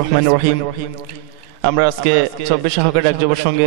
রহমান রহিম। আমরা আজকে চব্বিশ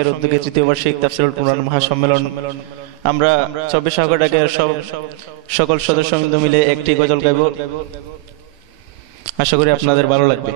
উদ্যোগে তৃতীয় আমরা চব্বিশ সকল সদস্য মিলে একটি গজল গাইব। আশা করি আপনাদের ভালো লাগবে।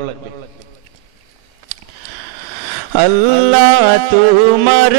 আল্লাহ তোমার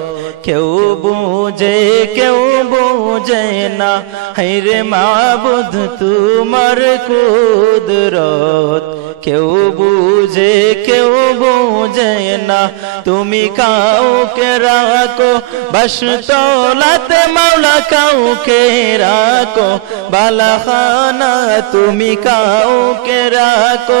কেউ বুঝে কেউ বুঝে না। হাইরে মাবুদ তোমার কুদরত। কেউ বুঝে কেউ বুঝে না। তুমি কাউকে রাখো বাস তোলাতে মাওলা কাউকে রাখো। বালাখানা, তুমি কাউকে রাখো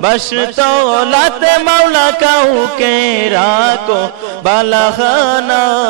বাস তোলাতে মাওলা কাউকে রাখো। বালাখানায়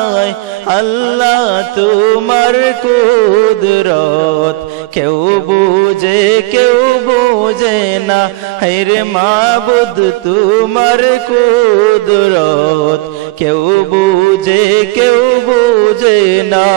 আল্লাহ তোমার কুদরত কেউ বুঝে কেউ বুঝে না। হেরে মাবুদ তোমার কুদরত কেউ বুঝে কেউ বুঝে না।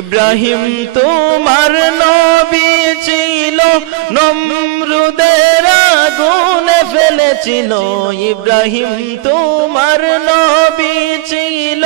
ইব্রাহিম তোমার নবী ছিল, নমরুদের আগুনে ফেলেছিল, ইব্রাহিম তোমার নবী ছিল,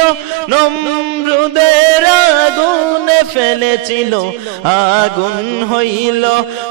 নমরুদের আগুনে ফেলেছিল, আগুন হইল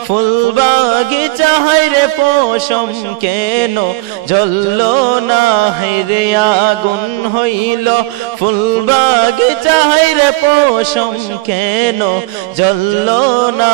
ফুল বাগিচা হাইরে পশম কেন জ্বলল না? হাইরে আগুন হইল ফুল বাগিচা হাইরে পশম কেন জ্বলল না?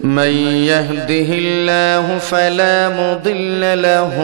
من يهده الله فلا مضل له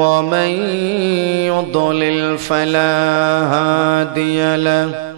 ومن يضلل فلا هادي له.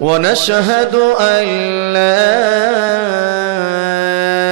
ونشهد أن لا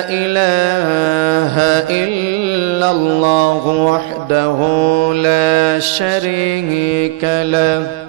إله إلا الله وحده لا شريك له.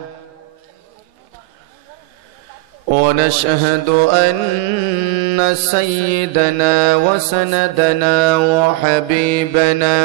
ونشهد أن سيدنا وسندنا وحبيبنا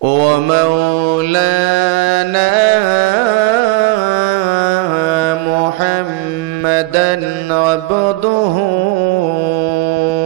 ومولانا محمدا عبده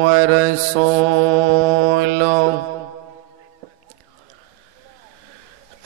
ورسوله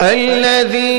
الذي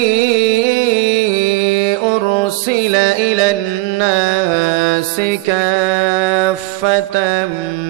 الناس كافة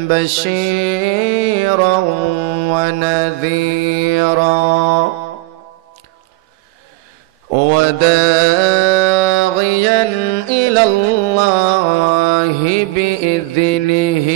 بشيرا ونذيرا. وداعيا إلى الله بإذنه.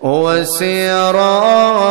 وسراجا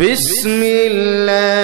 بسم الله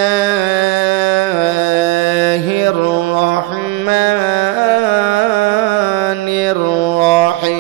الرحمن الرحيم.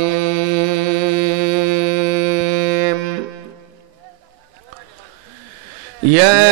يا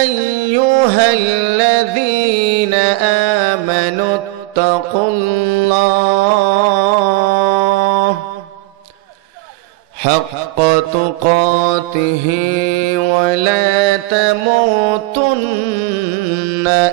أيها الذين آمنوا اتقوا الله حق تقاته ولا تموتن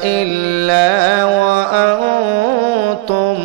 إلا وأنتم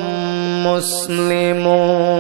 مسلمون.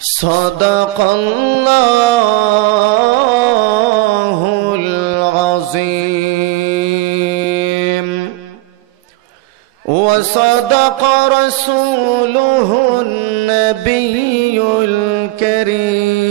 صدق الله العظيم. وصدق رسوله النبي الكريم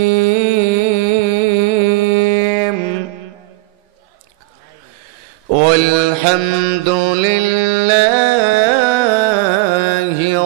والحمد لله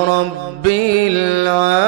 رب العالمين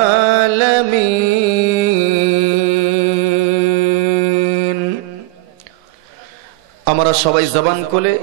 আমরা সবাই জবান কোলে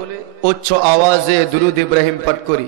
উচ্চ আওয়াজে দুরুদ ইব্রাহিম পাঠ করি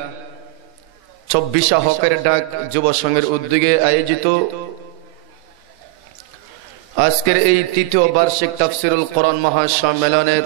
চব্বিশা হকের ডাক যুব সংঘের উদ্যোগে আয়োজিত আজকের এই তৃতীয় বার্ষিক তাফসিরুল কোরআন মহাসম্মেলনের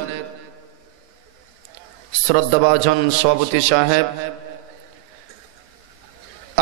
শ্রদ্ধাভাজন সভাপতি সাহেব,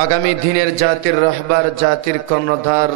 আগামী দিনের জাতির রাহবার, জাতির কর্ণধার,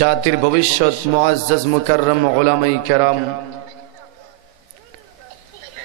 জাতির ভবিষ্যৎ মুআজ্জাজ মুকাররম ওলামাই কেরাম,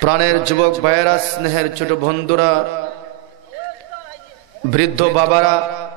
প্রাণের যুবক ভাইয়েরা, স্নেহের ছোট বন্ধুরা বৃদ্ধ বাবারা,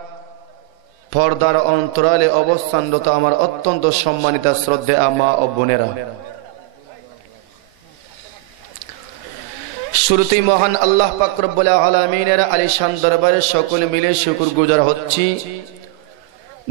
পর্দার অন্তরালে অবস্থানরত আমার অত্যন্ত সম্মানিত শ্রদ্ধে আমা ও বোনেরা। শুরুতেই মহান আল্লাহ পাকরব্বুল আলমিনের আলিশান দরবারে সকলে মিলে শুকুর গুজার হচ্ছি।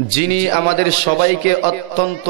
যিনি আমাদের সবাইকে অত্যন্ত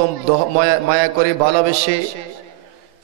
মায়া- করে ভালোবেসে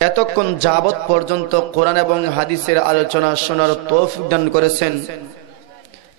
এতক্ষণ যাবৎ পর্যন্ত কোরআন এবং হাদিসের আলোচনা শোনার তৌফিক দান করেছেন।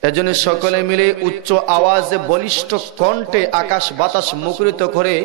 এজন্য সকলে মিলে উচ্চ আওয়াজে বলিষ্ঠ কণ্ঠে আকাশ বাতাস মুখরিত করে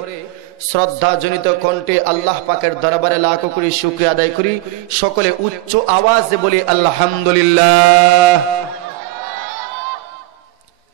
শ্রদ্ধাজনিত কণ্ঠে আল্লাহ পাকের দরবারে লাখো করি শুক্রিয়া আদায় করি। সকলে উচ্চ আওয়াজে বলি, আলহামদুলিল্লাহ।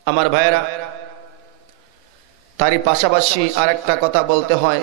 আমার ভাইয়েরা, তারই পাশাপাশি আর একটা কথা বলতে হয়।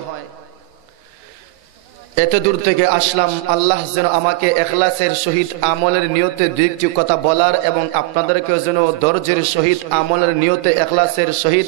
এত দূর থেকে আসলাম, আল্লাহ যেন আমাকে এখলাসের সহিত আমলের নিয়তে দুই একটি কথা বলার এবং আপনাদেরকেও যেন ধৈর্যের সহিত আমলের নিয়তে এখলাসের সহিত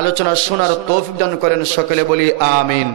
আলোচনা শোনার তৌফিক দান করেন সকলে বলি আমিন।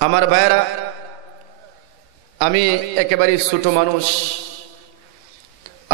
আমার ভাইয়েরা, আমি একেবারেই ছোট মানুষ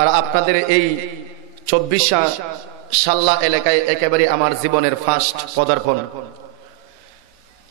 আর আপনাদের এই চব্বিশা সাল্লা এলাকায় একেবারে আমার জীবনের ফার্স্ট পদার্পণ।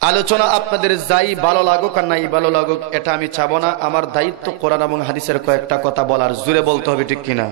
আলোচনা আপনাদের যাই ভালো লাগুক আর নাই ভালো লাগুক, এটা আমি চাবো না। আমার দায়িত্ব কোরআন এবং হাদিসের কয়েকটা কথা বলার, জুড়ে বলতে হবে, ঠিক কিনা?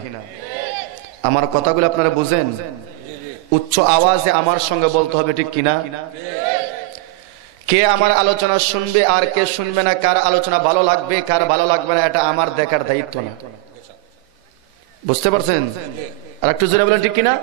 আমার কথাগুলো আপনারা বুঝেন? উচ্চ আওয়াজে আমার সঙ্গে বলতে হবে, ঠিক কিনা? কে আমার আলোচনা শুনবে আর কে শুনবে না, কার আলোচনা ভালো লাগবে, কার ভালো লাগবে না, এটা আমার দেখার দায়িত্ব না। বুঝতে পারছেন? আর একটু জোরে বলেন, ঠিক কিনা?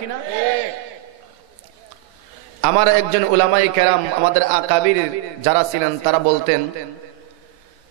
আমার একজন উলামাই কেরাম আমাদের আকাবির যারা ছিলেন, তারা বলতেন,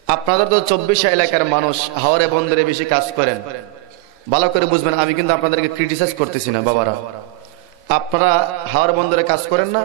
আপনাদের তো চব্বিশা এলাকার মানুষ হাওড়ে বন্দরে বেশি কাজ করেন। ভালো করে বুঝবেন, আমি কিন্তু আপনাদেরকে ক্রিটিসাইজ করতেছি না, বাবারা। আপনারা হাওড় বন্দরে কাজ করেন না?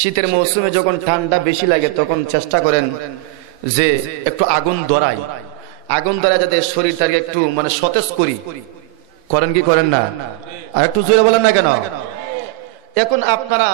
শীতের মৌসুমে যখন ঠান্ডা বেশি লাগে, তখন চেষ্টা করেন যে একটু আগুন ধরাই। আগুন ধরায় যাতে শরীরটাকে একটু মানে সতেজ করি। করেন কি করেন না? আর একটু জোরে বলেন না কেন? এখন আপনারা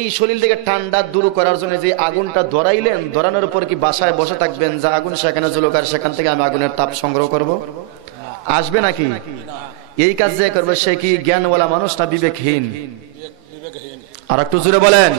এই শরীর থেকে ঠান্ডা দূর করার জন্য যে আগুনটা ধরাইলেন, ধরানোর পর কি বাসায় বসে থাকবেন যে আগুন সেখানে জ্বলুক আর সেখান থেকে আমি আগুনের তাপ সংগ্রহ করব? আসবে নাকি? এই কাজ যে করবে সে কি জ্ঞানওয়ালা মানুষ না বিবেকহীন? আর একটু জুড়ে বলেন।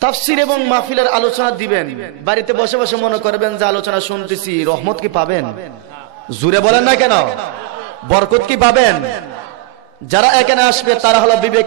তাফসির এবং মাহফিলের আলোচনা দিবেন। বাড়িতে বসে বসে মনে করবেন যে আলোচনা শুনতেছি। রহমত কি পাবেন? জুড়ে বলেন না কেন? বরকত কি পাবেন? যারা এখানে আসবে, তারা হলো বিবেক,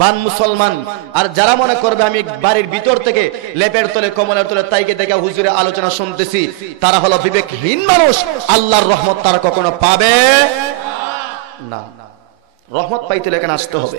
বান মুসলমান। আর যারা মনে করবে, আমি বাড়ির ভিতর থেকে লেপের তলে, কমলের তলে, তাইকে দেখে হুজুরে আলোচনা শুনতেছি, তারা হলো বিবেকহীন মানুষ। আল্লাহর রহমত তারা কখনো পাবে না। রহমত পাইতে এখানে আসতে হবে।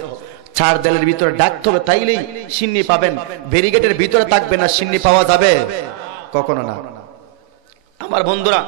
চার দেলের ভিতরে ডাকতে হবে, তাইলেই সিন্নি পাবেন। ব্যারিগেটের ভিতরে থাকবে না, সিন্নি পাওয়া যাবে? কখনো না। আমার বন্ধুরা,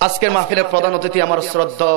আজকের মাহফিলের প্রধান অতিথি আমার শ্রদ্ধা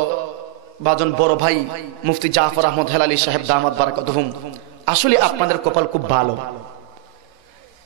বাজন বড় ভাই, মুফতি জাফর আহমদ হেলালি সাহেব দামাদ বারাকাতুহুম। আসলে আপনাদের কপাল খুব ভালো।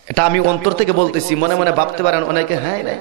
এটা আমি অন্তর থেকে বলতেছি, মনে মনে ভাবতে পারেন অনেকে হ্যাঁ নাই।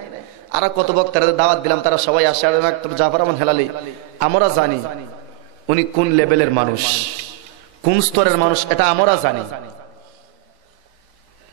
আর কত বক্তারা দাওয়াত দিলাম, তারা সবাই আসে। জাফর আহমদ হেলালি, আমরা জানি উনি কোন লেভেলের মানুষ, কোন স্তরের মানুষ, এটা আমরা জানি।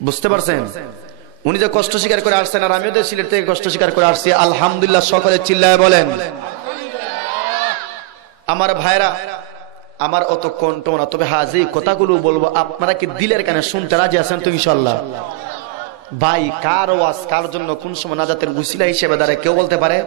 বুঝতে পারছেন? উনি যে কষ্ট স্বীকার করে আসছেন, আর আমিও সিলেট থেকে কষ্ট স্বীকার করে আসছি, আলহামদুলিল্লাহ, সকলে চিল্লায় বলেন। আমার ভাইরা আমার অত কণ্ঠ না, তবে হ্যাঁ যে কথাগুলো বলব, আপনারা কি দিলের কানে শুনতে রাজি আছেন তো ইনশাল্লাহ ভাই, কার ওয়াজ কার জন্য কোন সময় নাজাতের উসিলা হিসেবে দাঁড়ায়, কেউ বলতে পারে?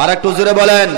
আর একটু জোরে বলেন।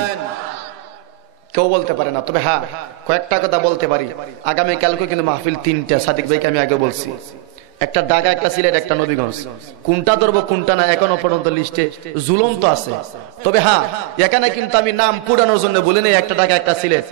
কেউ বলতে পারে না, তবে হ্যাঁ কয়েকটা কথা বলতে পারি। আগামী কালকে কিন্তু মাহফিল তিনটা, সাদিক ভাইকে আমি আগে বলছি। একটা ঢাকা একটা সিলেট, একটা নবীগঞ্জ। কোনটা ধরবো, কোনটা না, এখনও পর্যন্ত লিস্টে জুলম তো আছে। তবে হ্যাঁ এখানে কিন্তু আমি নাম পুরানোর জন্য বলি নাই একটা ঢাকা একটা সিলেট।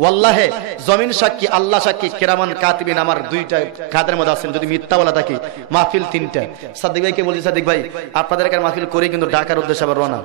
ওয়াল্লাহে, জমিন সাক্ষী, আল্লাহ সাক্ষী, কেরামান কাতিবিন আমার দুইটা খাদের মধ্যে আছেন, যদি মিথ্যা বলা থাকি, মাহফিল তিনটা। সাদিক ভাইকে বলছি, সাদিক ভাই, আপনাদের এখানে মাহফিল করে কিন্তু ঢাকার উদ্দেশ্যে আবার রওনা।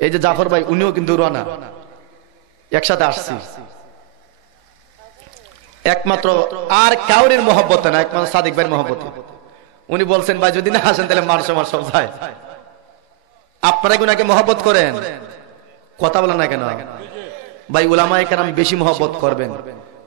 এই যে জাফর ভাই, উনিও কিন্তু রওনা। একসাথে আসছি। একমাত্র আর কাউরের মহব্বত না, একমাত্র সাদিক ভাইয়ের মহব্বত। উনি বলছেন, ভাই, যদি না আসেন তাহলে মানুষ আমার সব যায়। আপনারা কি মহব্বত করেন? কথা বলেন না কেন? ভাই উলামা কেরাম বেশি মহব্বত করবেন।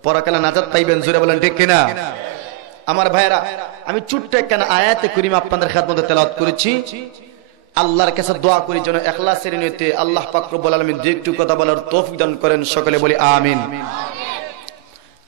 পরাকালে নাজাত পাইবেন জুড়ে বলেন, ঠিক কিনা? আমার ভাইরা আমি ছোট্ট একখানা আয়াতে করিম আপনাদের খেদমতে তেলাওয়াত করেছি। আল্লাহর কাছে দোয়া করি যেন এখলাসের নিয়তে আল্লাহ পাক রব্বুল আলামিন দুই একটু কথা বলার তৌফিক দান করেন, সকলে বলি আমিন।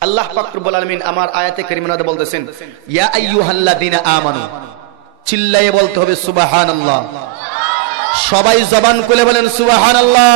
আল্লাহ পাক রব্বুল আলামিন আমার আয়াতে কারিমাতে বলতেছেন, ইয়া আমানু চিল্লায়ে বলতে হবে, সুবহানাল্লাহ সবাই জবান খুলে বলেন, সুবহানাল্লাহ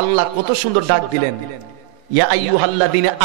আল্লাহ কত সুন্দর ডাক দিলেন। ইয়া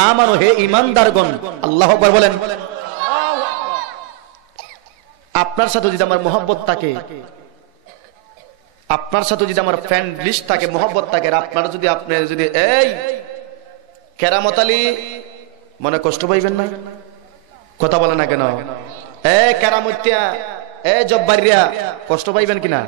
আমানু হে আল্লাহু আকবার বলেন। আপনার সাথে যদি আমার মোহব্বত থাকে, আপনার সাথে যদি আমার ফ্রেন্ড লিস্ট থাকে, মোহব্বত থাকে আপনারা যদি আপনি যদি, এই কেরামত আলী, মনে কষ্ট পাইবেন না? কথা বলে না কেন? এ কেরামতিয়া, এ জব্বারিয়া, কষ্ট পাইবেন কিনা?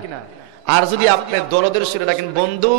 আর যদি আপনি দরদের সুরে ডাকেন, বন্ধু,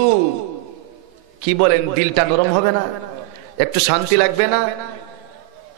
কি বলেন, দিলটা নরম হবে না? একটু শান্তি লাগবে না?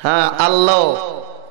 হ্যাঁ আল্লাহ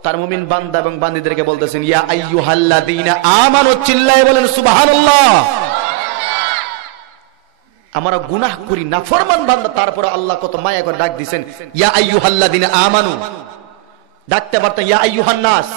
তার মুমিন বান্দা এবং বান্দিদেরকে বলতেছেন, ইয়া আইয়ুহাল্লাযীনা আমানু চিল্লায়ে বলেন, সুবহানাল্লাহ। আমরা গুনাহ করি না। ফরমান বান্দা তারপরে আল্লাহ কত মায়া করে ডাক দিবেন ইয়া আইয়ুহাল্লাযীনা আমানু। ডাকতে পারতেন, ইয়া আইয়ুহান নাস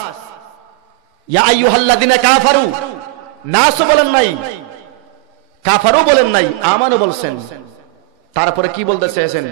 ইয়া আইয়ুহাল্লাযীনা কাফারু। নাসও বলেন নাই। কাফারও বলেন নাই। আমানও বলছেন। তারপরে কি বলতে চেয়েছেন?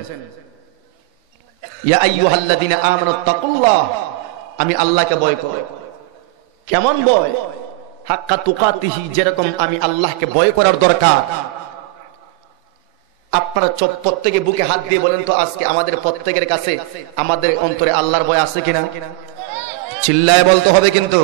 ইয়া আইয়ুহাল্লাযীনা আমানু তাকুল্লাহ আমি আল্লাহকে ভয় করি। কেমন ভয়? হাক্কা তুকাতিহি, যেরকম আমি আল্লাহকে ভয় করার দরকার। আপনারা চোখ প্রত্যেকে বুকে হাত দিয়ে বলেন তো আজকে আমাদের প্রত্যেকের কাছে, আমাদের অন্তরে আল্লাহর ভয় আছে কিনা? চিল্লায় বলতে হবে কিন্তু।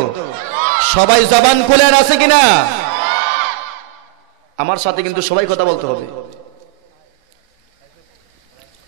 সবাই জবান খুলেন, আছে কিনা? আমার সাথে কিন্তু সবাই কথা বলতে হবে।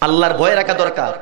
আল্লাহর ভয় রাখা দরকার।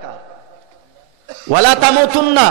ওয়ালা তামুতুন্না,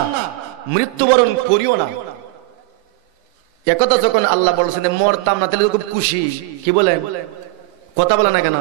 মৃত্যুবরণ করিও না। একথা যখন আল্লাহ বলছেন মরতাম না, তাহলে খুব খুশি। কি বলেন? কথা বলে না কেন?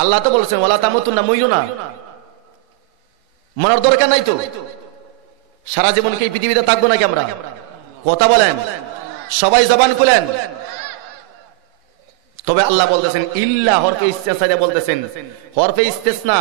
আল্লাহ তো বলছেন, ওয়ালা তামুতুন্না, মইরো না। মরার দরকার নাই তো। সারা জীবন কি পৃথিবীতে থাকব নাকি আমরা? কথা বলেন। সবাই জবান খুলেন। তবে আল্লাহ বলতেছেন, ইল্লা হরফে ইস্তেসাইদা বলতেছেন। হরফে ইস্তেসনা।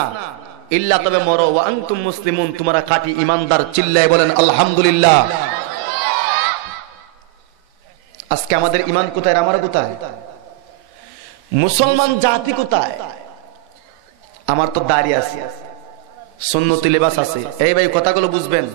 ইল্লা তবে মরো। ওয়া আনতুম মুসলিমুন। তোমরা খাঁটি ইমানদার চিল্লায় বলেন, আলহামদুলিল্লাহ। আজকে আমাদের ইমান কোথায় আমার কোথায়? মুসলমান জাতি কোথায়? আমার তো দাঁড়িয়ে আছে, সুন্নতি লেবাস আছে। এই ভাই কথাগুলো বুঝবেন?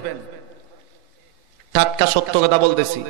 টাটকা সত্য কথা বলতেছি।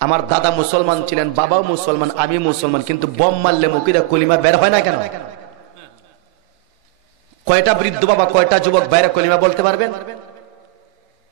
আমার দাদা মুসলমান ছিলেন, বাবাও মুসলমান আমি মুসলমান, কিন্তু বম মারলে মুখিরা কলিমা বের হয় না কেন? কয়টা বৃদ্ধ বাবা, কয়টা যুবক বাইরে কলিমা বলতে পারবেন?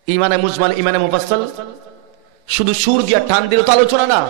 ইমানে মুজমান ইমানে মুফাসসাল? শুধু সুর দিয়া টান দিলে তো আলোচনা না।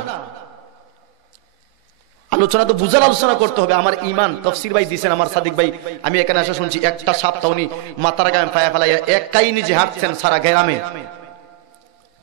আলোচনা তো বুঝার আলোচনা করতে হবে। আমার ইমান, তফসির ভাই দিছেন আমার সাদিক ভাই। আমি এখানে আসা শুনছি, একটা সপ্তাহ উনি মাথার গায়ে ফায়া ফেলাই একাই নিজে হাঁটছেন সারা গ্রামে।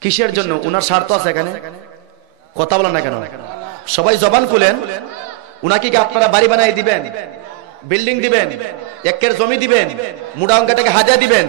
কিসের জন্য? উনার স্বার্থ আছে এখানে? কথা বলেন না কেন? সবাই জবান খুলেন। উনাকে কি আপনারা বাড়ি বানাই দিবেন? বিল্ডিং দিবেন? একের জমি দিবেন? মুড়া অঙ্কাটাকে হাজা দিবেন?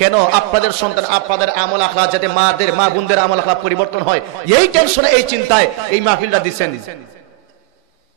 কেন আপনাদের সন্তান, আপনাদের আমল আখলা যাতে মাদের, মা বোনদের আমল আখলা পরিবর্তন হয়? এই টেনশনে, এই চিন্তায় এই মাহফিলটা দিচ্ছেন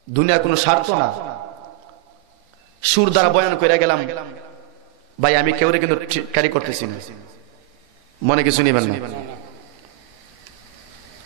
দুনিয়ার কোনো স্বার্থ না। সুর দ্বারা বয়ান করে গেলাম, ভাই, আমি কেউ কিন্তু ক্যারি করতেছি না। মনে কিছু নিবেন না।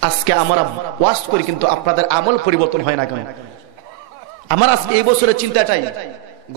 আজকে আমরা ওয়াশ করি কিন্তু আপনাদের আমল পরিবর্তন হয় না কেন? আমার আজকে এই বছরের চিন্তাটাই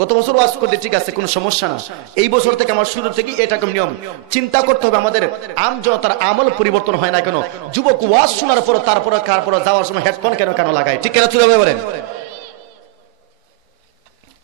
গত বছর ওয়াজ করতে ঠিক আছে, কোনো সমস্যা না। এই বছর থেকে আমার শুরু থেকে এটা নিয়ম। চিন্তা করতে হবে আমাদের। আম জনতার আমল পরিবর্তন হয় না কেন? যুবক ওয়াজ শোনার পর তারপরে তারপরে যাওয়ার সময় হেডফোন কেন কেন লাগায়? ঠিক কেন চলে বলেন?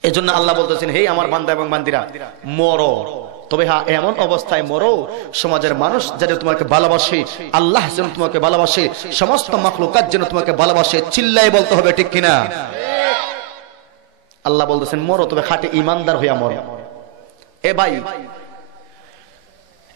এজন্য আল্লাহ বলতেছেন হে আমার বান্দা এবং বান্দিরা, মরো। তবে হ্যাঁ এমন অবস্থায় মরো, সমাজের মানুষ যেন তোমাকে ভালোবাসে, আল্লাহ যেন তোমাকে ভালোবাসে, সমস্ত মাখলুকাত যেন তোমাকে ভালোবাসে চিল্লাই বলতে হবে ঠিক কিনা? আল্লাহ বলতেছেন, মরো, তবে খাটে ইমানদার হইয়া মরো। এ ভাই,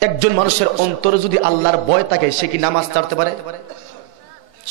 একজন মানুষের অন্তরে যদি আল্লাহর ভয় থাকে, সে কি নামাজ ছাড়তে পারে?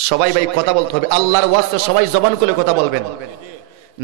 সবাই ভাই, কথা বলতে হবে। আল্লাহর ওয়াস্তে সবাই জবান করে কথা বলবেন।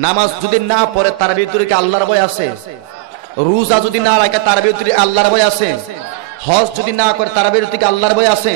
নামাজ যদি না পড়ে, তার ভিতরে কি আল্লাহর ভয় আছে? রোজা যদি না রাখে, তার ভিতরে আল্লাহর ভয় আছে? হজ যদি না করে, তার বিরুদ্ধে আল্লাহর ভয় আছে?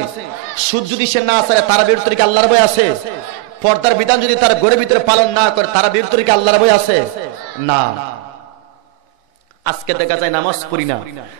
সুদ যদি সে না আসে তার বিরুদ্ধে কি আল্লাহর ভয় আছে? পর্দার বিধান যদি তার ঘরের ভিতরে পালন না করে, তার বিরুদ্ধে কি আল্লাহর ভয় আছে? না। আজকে দেখা যায় নামাজ পড়ি না।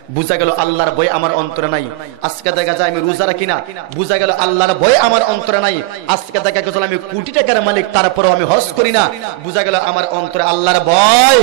বুঝা গেল আল্লাহর বই আমার অন্তরে নাই। আজকে দেখা যায় আমি রোজা রাখি না। বুঝা গেল আল্লাহর বই আমার অন্তরে নাই। আজকে দেখা গেল আমি কোটি টাকার মালিক, তারপরও আমি হজ করি না। বুঝা গেল আমার অন্তরে আল্লাহর ভয়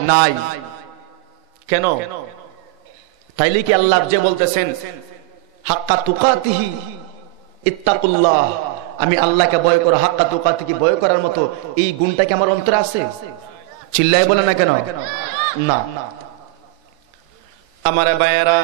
নাই। কেন? তাইলে কি আল্লাহ যে বলতেছেন, হাক্কা তুকাতিহি ইত্তাকুল্লাহ। আমি আল্লাহকে ভয় করো, হাক্কা তুকা থেকে ভয় করার মতো এই গুণটা কি আমার অন্তরে আছে? চিল্লাই বলে না কেন? না। আমার বায়েরা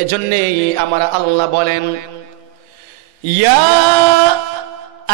এজন্যেই আমার আল্লাহ বলেন, ইয়া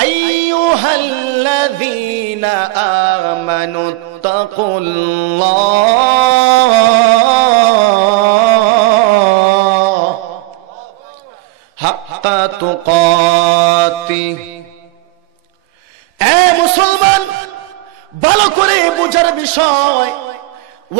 আইয়ুহাল্লাযীনা আমানুত্তাকুল্লাহ হাক্কা তুকাত এ মুসলমান, ভালো করে বুঝার বিষয়,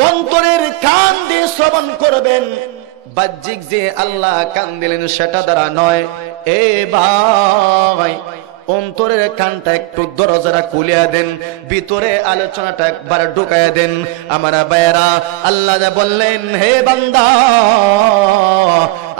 অন্তরের কান দিয়ে শ্রবণ করবেন। বাহ্যিক যে আল্লাহ কান দিলেন সেটা দ্বারা নয়। এ ভাই অন্তরের কানটা একটু দরজারা খুলিয়া দেন, ভিতরে আলোচনাটা একবার ঢুকাইয়া দেন। আমার বাইরা আল্লাহ বললেন, হে বান্দা,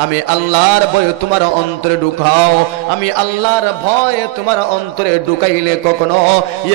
আমি আল্লাহর ভয় তোমার অন্তরে ঢুকাও। আমি আল্লাহর ভয় তোমার অন্তরে ঢুকাইলে কখনো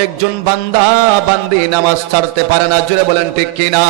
একজন বান্দা বান্দি নামাজ ছাড়তে পারে না। জুড়ে বলেন, ঠিক কিনা?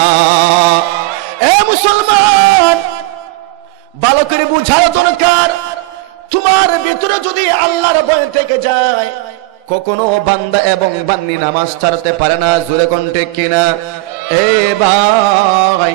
এ মুসলমান ভালো করে বুঝার দরকার। তোমার ভিতরে যদি আল্লাহর ভয় থেকে যায়, কখনো বান্দা এবং বান্নি নামাজ ছাড়তে পারে না, জোরে কণ্ঠে কিনা? এ ভাই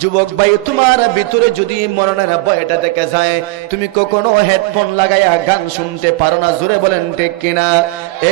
যুবক ভাই, তোমার ভিতরে যদি মরণের ভয়টা থেকে যায়, তুমি কখনো হেডফোন লাগাইয়া গান শুনতে পারো না। জোরে বলেন, ঠিক কিনা?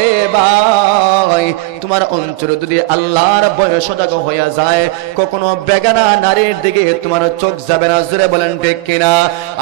এ ভাই, তোমার অঞ্চলে যদি আল্লাহর ভয় সজাগ হইয়া যায়, কখনো বেগানা নারীর দিকে তোমার চোখ যাবে না। জোরে বলেন, ঠিক কিনা?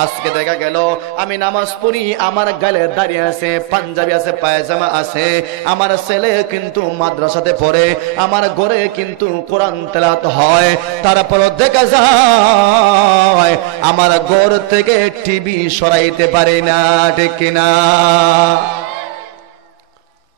আজকে দেখা গেল, আমি নামাজ পড়ি, আমার গালে দাঁড়িয়ে আছে, পাঞ্জাবি আছে, পায়জামা আছে। আমার ছেলে কিন্তু মাদ্রাসাতে পড়ে, আমার ঘরে কিন্তু কোরআন তেলাত হয়। তারপর দেখা যায়। আমার ঘর থেকে টিভি সরাইতে পারে না, ঠিক না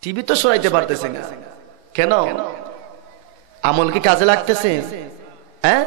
টিভি তো সরাইতে পারতেছে না। কেন? আমল কি কাজে লাগতেছে? হ্যাঁ?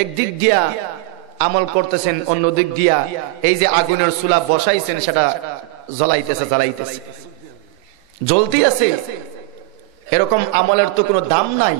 একদিক দিয়া আমল করতেছেন, অন্য দিক দিয়া এই যে আগুনের চুলা বসাইছেন, সেটা জ্বলাইতেছে, জ্বালাইতেছে। জ্বলতি আছে। এরকম আমলের তো কোনো দাম নাই।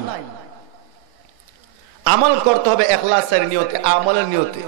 আমল করতে হবে এখলাসের নিয়তে, আমলের নিয়তে।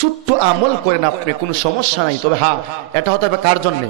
ছোট্ট আমল করেন আপনি কোনো সমস্যা নাই। তবে হ্যাঁ এটা হতে হবে কার জন্যে?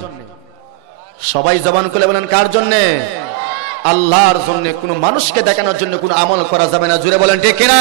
সবাই জবান করে বলেন, কার জন্যে? আল্লাহর জন্য। কোন মানুষকে দেখানোর জন্য কোন আমল করা যাবে না। জুড়ে বলেন, ঠিক কিনা?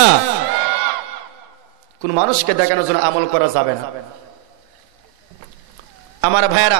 কোন মানুষকে দেখানোর জন্য আমল করা যাবে না। আমার ভাইয়েরা,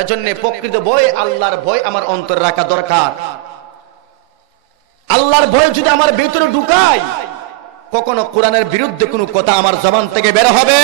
এজন্য প্রকৃত ভয়, আল্লাহর ভয় আমার অন্তর রাখা দরকার। আল্লাহর ভয় যদি আমার ভিতরে ঢুকাই, কখনো কোরআনের বিরুদ্ধে কোনো কথা আমার জবান থেকে বের হবে।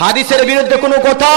হাদিসের বিরুদ্ধে কোনো কথা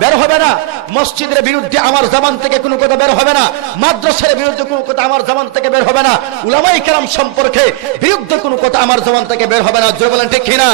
বের হবে না। মসজিদের বিরুদ্ধে আমার জবান থেকে কোনো কথা বের হবে না। মাদ্রাসার বিরুদ্ধে কোনো কথা আমার জবান থেকে বের হবে না। উলামাই কেরাম সম্পর্কে বিরুদ্ধে কোনো কথা আমার জবান থেকে বের হবে না। জোরে বলেন ঠিক কিনা?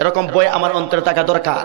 এরকম বই আমার অন্তরে থাকা দরকার।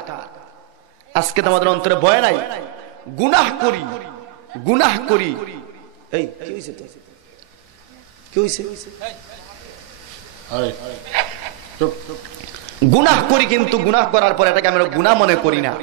আজকে তো আমাদের অন্তরে বয় নাই। গুনাহ করি গুনাহ করি। এই কি হইছে তো কি হইছে? গুনাহ করি কিন্তু গুনাহ করার পর এটাকে আমরা গুনাহ মনে করি না।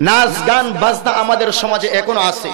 নাচ গান বাজনা আমাদের সমাজে এখনও আছে।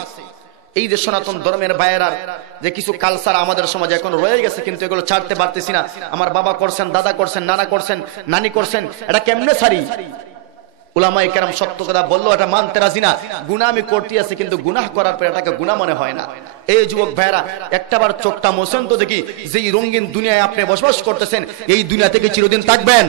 এই যে সনাতন ধর্মের বাইরার যে কিছু কালচার আমাদের সমাজে এখন রয়ে গেছে কিন্তু এগুলো ছাড়তে পারতেছি না। আমার বাবা করছেন দাদা করছেন নানা করছেন নানি করছেন এটা কেমনে সারি উলামাই কেরাম সত্য কথা বলল, এটা মানতে রাজি না। গুনাহ আমি করতে আছে, কিন্তু গুনাহ করার পর এটাকে গুনাহ মনে হয় না। এই যুবক ভাইরা একটাবার চোখটা মোছেন তো দেখি যে রঙিন দুনিয়ায় আপনি বসবাস করতেছেন, এই দুনিয়া থেকে চিরদিন থাকবেন।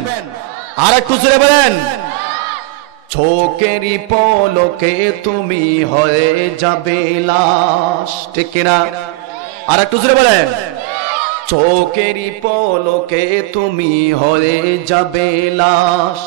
আর একটু জোরে বলেন। চোখেরই পলকে তুমি হয়ে যাবে লাশ, ঠিক কিনা? আর একটু জোরে বলেন। চোখেরই পলকে তুমি হয়ে যাবে লাশ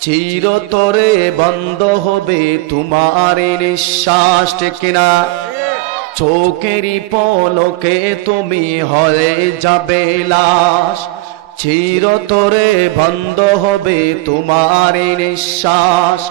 চিরতরে বন্ধ হবে তোমার নিঃশ্বাস কিনা? চোখেরই পলকে তুমি হয়ে যাবে লাশ। চিরতরে বন্ধ হবে তোমার নিঃশ্বাস।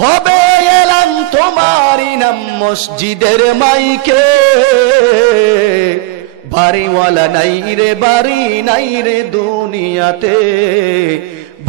হবে এলাম তোমারই নাম মসজিদের মাইকে। বাড়িওয়ালা নাই রে, বাড়ি নাই রে দুনিয়াতে।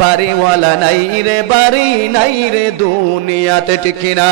বাড়িওয়ালা নাই রে, বাড়ি নাই রে দুনিয়াতে ঠিকিনা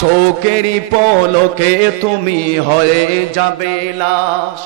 চোখেরই পলকে তুমি হয়ে যাবে লাশ।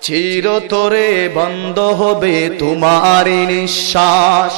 চির চিরতরে বন্ধ হবে তোমার নিঃশ্বাস।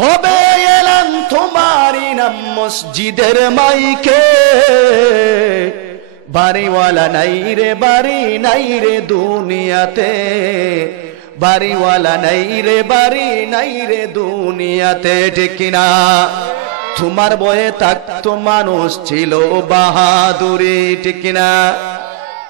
হবে এলাম তোমারই নাম মসজিদের মাইকে। বাড়িওয়ালা নাই রে, বাড়ি নাই রে দুনিয়াতে। বাড়িওয়ালা নাই রে, বাড়ি নাই রে দুনিয়াতে, ঠিক না তোমার বয়ে থাকতো মানুষ ছিল বাহাদুরি, ঠিক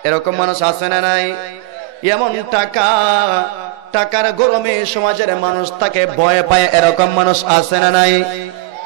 এরকম মানুষ আছে না নাই? এমন টাকা, টাকার গরমে সমাজের মানুষ তাকে ভয় পায়, এরকম মানুষ আছে না নাই?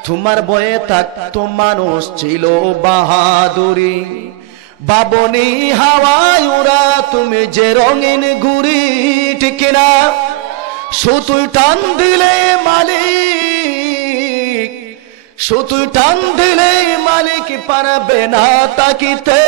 তোমার বয়ে থাকতো মানুষ ছিল বাহাদুরি। বাবনি হাওয়ায় উড়া, তুমি যে রঙিন গুড়ি ঠিক না সুতুই টান দিলে মালিক সুতুই টান দিলে মালিক পারবে না তাকিতে।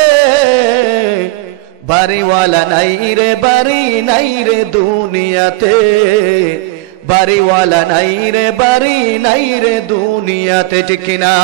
বাড়িওয়ালা নাই রে, বাড়ি নাই রে দুনিয়াতে। বাড়িওয়ালা নাই রে, বাড়ি নাই রে দুনিয়াতে, ঠিক না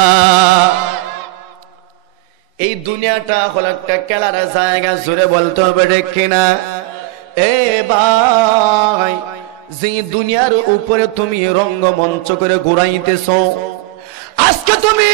এই দুনিয়াটা হল একটা খেলার জায়গা জুড়ে বলতে হবে কিনা? এ ভাই যে দুনিয়ার উপরে তুমি রঙ্গমঞ্চ করে ঘুরাইতেছ, আজকে তুমি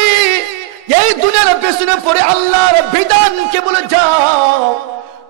এই দুনিয়ার পেছনে পড়ে আল্লাহর বিধানকে বলে যাও।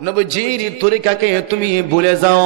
নবজির তরিকাকে তুমি ভুলে যাও।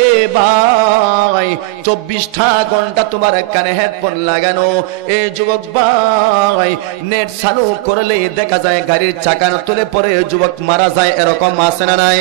এ ভাই, চব্বিশটা ঘণ্টা তোমার কানে হেডফোন লাগানো। এ যুবক ভাই, নেট চালু করলে দেখা যায় গাড়ির চাকানো তুলে পরে যুবক মারা যায়, এরকম আসে না নাই?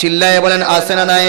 চিল্লায় বলেন, আসে না নাই?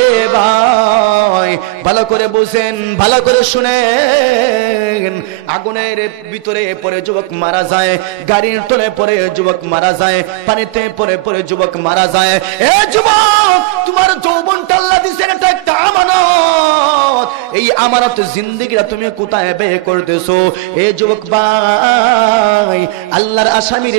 এ ভাই, ভালো করে বুঝেন, ভালো করে শুনেন। আগুনের ভিতরে পরে যুবক মারা যায়, গাড়ির তলে পরে যুবক মারা যায়, পানিতে পরে পরে যুবক মারা যায়। এ যুবক, তোমার যৌবনটা আল্লাহ দিছেন, এটা একটা আমানত। এই আমানত জিন্দিগিটা তুমি কোথায় বে করতেছো? এ যুবক ভাই, আল্লাহর আসামির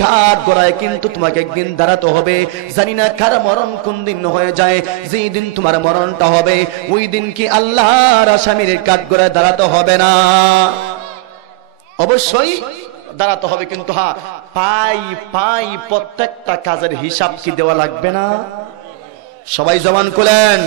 কাঠ গড়ায় কিন্তু তোমাকে একদিন দাঁড়াতে হবে। জানি না কার মরণ কোন দিন হয়ে যায়, যেই দিন তোমার মরণটা হবে, ওই দিন কি আল্লাহর আসামির কাঠ গড়ায় দাঁড়াতে হবে না? অবশ্যই দাঁড়াতে হবে, কিন্তু হ্যাঁ পাই পাই প্রত্যেকটা কাজের হিসাব কি দেওয়া লাগবে না? সবাই জবান করলেন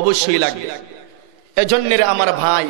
অবশ্যই লাগবে। এজন্য আমার ভাই,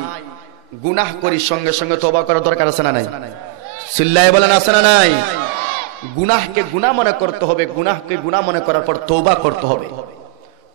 গুনাহ করি সঙ্গে সঙ্গে তোবা করার দরকার আছে না নাই? সিল্লাই বলেন, আছে না নাই? গুনাহকে গুনাহ মনে করতে হবে, গুনাহকে গুনাহ মনে করার পর তৌবা করতে হবে।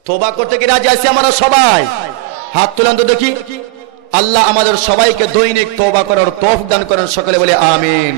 তৌবা করতে কি রাজি আছি আমরা সবাই? হাত তুলেন তো দেখি। আল্লাহ আমাদের সবাইকে দৈনিক তওবা করার তৌফিক দান করেন, সকলে বলে আমিন।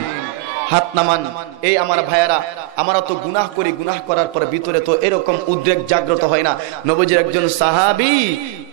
হাত নামান। এই আমার ভাইয়েরা, আমরা তো গুনাহ করি, গুনাহ করার পরে ভিতরে তো এরকম উদ্রেক জাগ্রত হয় না। নবীজির একজন সাহাবী,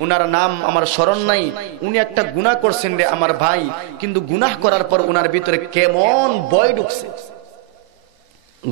উনার নাম আমার স্মরণ নাই। উনি একটা গুনাহ করছেন রে আমার ভাই, কিন্তু গুনাহ করার পর উনার ভিতরে কেমন বয় ঢুকছে।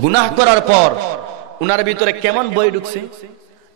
গুনাহ করার পর উনার ভিতরে কেমন বই ঢুকছে?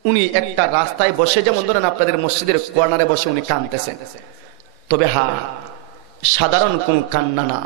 উনি একটা রাস্তায় বসে, যেমন ধরেন আপনাদের মসজিদের কর্নারে বসে উনি কানতেছেন। তবে হা, সাধারণ কোন কান্না না।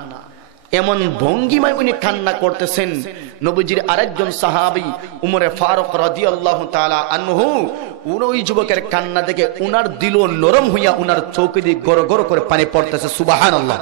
এমন ভঙ্গিমায় উনি কান্না করতেছেন। নবীজির আরেকজন সাহাবি, উমরে ফারুক রাদিয়াল্লাহু তাআলা আনহু, উনি ওই যুবকের কান্না দেখে উনার দিল নরম হইয়া উনার চৌকি দিয়ে গড় গড় করে পানি পড়তেছে। সুবহানাল্লাহ।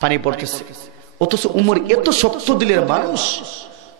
পানি পড়তেছে। অথচ উমর এত শক্ত দিলের মানুষ,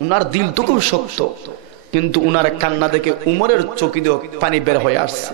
উনার দিল তো খুব শক্ত। কিন্তু উনার কান্না দেখে উমরের চোখে দিয়ে পানি বের হয়ে আসছে।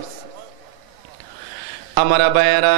আমার ভাইয়েরা,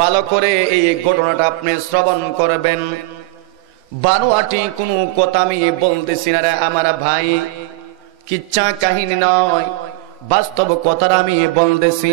ভালো করে এই ঘটনাটা আপনি শ্রবণ করবেন। বানোয়াটি কোনো কথা আমি বলতেছি না রে আমার ভাই। কিচ্ছা কাহিনী নয়, বাস্তব কথাটা আমি বলতেছি।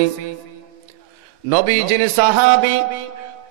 নবীজির সাহাবি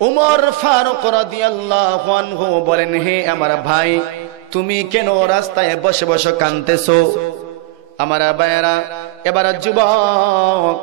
উমর ফারুক রাদিয়াল্লাহু বলেন, হে আমার ভাই, তুমি কেন রাস্তায় বসে বসে কাঁদতেছো? আমার ভাইয়েরা, এবার যুবক,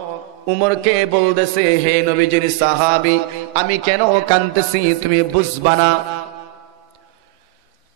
উমরকে বলতেছে, হে নবীজির সাহাবি, আমি কেন কাঁদতেছি তুমি বুঝবা না?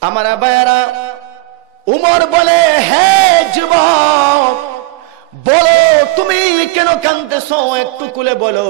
আমার ভাইয়েরা, উমর বলে, হে যুবক, বলো তুমি কেন কাঁদতেছো? একটু কুলে বলো।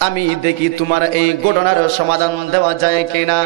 আমি দেখি তোমার এই ঘটনার সমাধান দেওয়া যায় কিনা।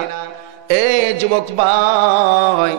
এ যুবক ভাই,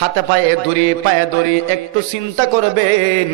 হাতে পায়ে দড়ি পায়ে দড়ি, একটু চিন্তা করবেন।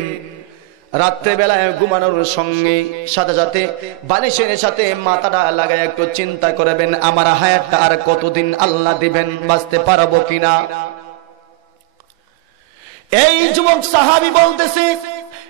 রাত্রে বেলায় ঘুমানোর সঙ্গে সাথে সাথে বালিশের সাথে মাথাটা লাগায় একটু চিন্তা করবেন, আমার হায়াতটা আর কতদিন আল্লাহ দিবেন, বাঁচতে পারব কিনা? এই যুবক সাহাবি বলতেছে,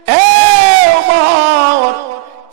এ ওমর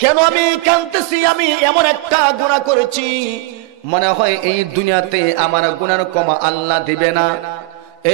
কেন আমি কানতেছি আমি এমন একটা গুণা করেছি। মনে হয় এই দুনিয়াতে আমার গুনার কমা আল্লাহ দিবে না।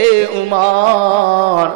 এ উমার,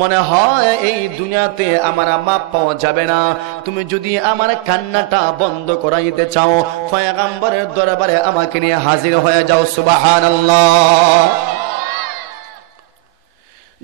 মনে হয় এই দুনিয়াতে আমার মাপ পাওয়া যাবে না। তুমি যদি আমার কান্নাটা বন্ধ করাইতে চাও ফয়াগাম্বরের দরবারে আমাকে নিয়ে হাজির হয়ে যাও, সুবহানাল্লাহ।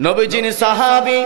নবীজিন সাহাবি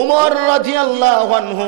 উমর রাদিয়াল্লাহু আনহু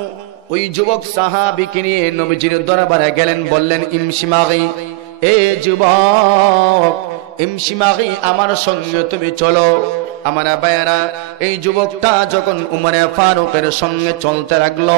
ওই যুবক সাহাবিকে নিয়ে নবীজির দরবারে গেলেন, বললেন ইমসিমাগি এ যুবক ইমসিমাগি আমার সঙ্গে তুমি চলো। আমার ভাইয়েরা এই যুবকটা যখন উমরে ফারুকের সঙ্গে চলতে লাগল,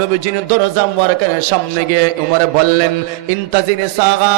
নবীজির দরজা মুবারকের সামনে গিয়ে উমরে বললেন ইন্তাজিনে সাগা,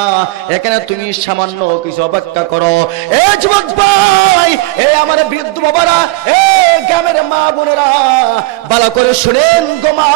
এখানে তুমি সামান্য কিছু অপেক্ষা করো। এ যুবক ভাই, এ আমার বৃদ্ধ বাবারা, এ গ্রামের মা বোনেরা, ভালো করে শুনেন গোমা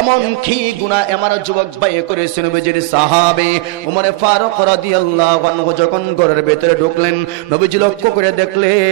এমন কি গুণা আমার যুবক ভাই করেছে নবীজির সাহাবে? উমরে ফারুক রাদিয়াল্লাহু আনহু যখন ঘরের ভেতরে ঢুকলেন, নবীজি লক্ষ্য করে দেখলেন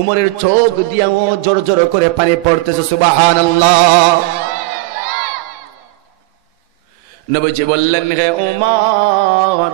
উমরের চোখ দিয়া ও জোর জোর করে পানি পড়তেছে সুবাহান নবীজি বললেন, হে উমার,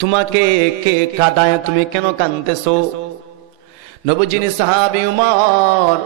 তোমাকে কে কাদায়? তুমি কেন কানতেছো নবজিনী সাহাবি উমর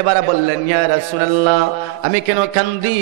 এবার বললেন, ইয়া রাসূলুল্লাহ, আমি কেন কান্দি?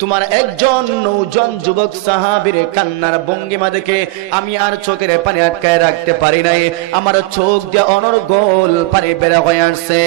তোমার একজন নৌজন যুবক সাহাবীর কান্নার ভঙ্গিমা দেখে আমি আর চোখের পানি আটকায় রাখতে পারি নাই। আমার চোখ দিয়ে অনর্গল পানি বের হয়ে আসছে।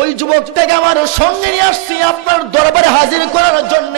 ওই যুবকটাকে আমার সঙ্গে নিয়ে আসছি আপনার দরবারে হাজির করার জন্য।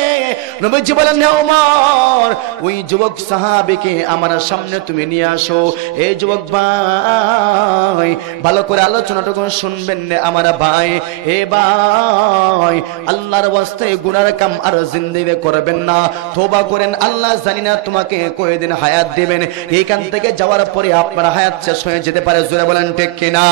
নবীজি বলেন, হে ওমর, ওই যুবক সাহাবীকে আমার সামনে তুমি নিয়ে আসো। এই যুবক ভাই, ভালো করে আলোচনাটুকু শুনবেন না আমার ভাই, এ ভাই, আল্লাহর ওয়াস্তে গুনার কাম আর জিন্দেগি করবেন না। তোবা করেন, আল্লাহ জানি না তোমাকে কয়েকদিন হায়াত দিবেন। এইখান থেকে যাওয়ার পরে আপনার হায়াত শেষ হয়ে যেতে পারে, জোরে বলেন ঠিক কিনা?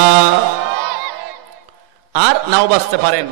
আর নাও বাঁচতে পারেন।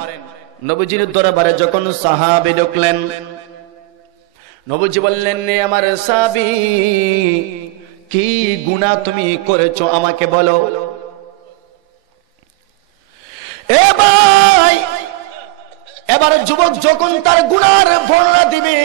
নবীজির দরবারে যখন সাহাবি ঢুকলেন, নবীজি বললেন আমার সাবি কি গুনাহ তুমি করেছ আমাকে বলো। এবার যুবক যখন তার গুনার বর্ণনা দিবে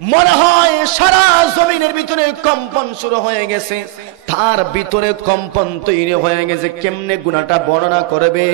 মনে হয় সারা জমিনের ভিতরে কম্পন শুরু হয়ে গেছে। তার ভিতরে কম্পন তৈরি হয়ে গেছে। কেমনে গুণাটা বর্ণনা করবে?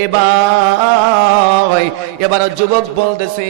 এবার এবার যুবক বলতেছে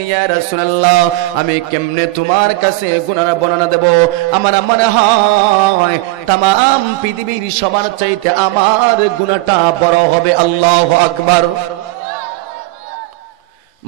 আমি কেমনে তোমার কাছে গুণার বর্ণনা দেব? আমার মনে হয় তাম পৃথিবীর সবার চাইতে আমার গুণাটা বড় হবে। আল্লাহ আকবার।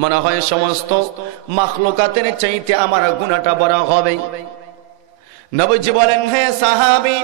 মনে হয় সমস্ত মাখলুকাতের চাইতে আমার গুণাটা বড় হবে। নবজি বলেন, হে সাহাবি,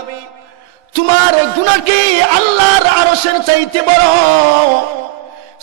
তোমার গুণা কি আল্লাহর আরশের চাইতে বড়?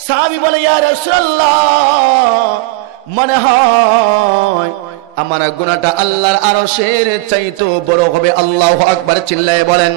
সাহাবি বলে, ইয়া রাসূলুল্লাহ, মনে হয় আমার গুণাটা আল্লাহর আরশের চাইতে বড় হবে। আল্লাহু আকবার চিল্লায়ে বলেন,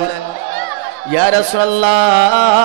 ইয়া রাসূলুল্লাহ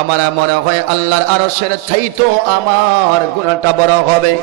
আমার মনে হয় আল্লাহর আরশের চাইতো আমার গুণাটা বড় হবে।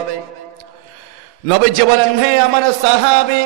নবীজি বলেন, হে আমার সাহাবি,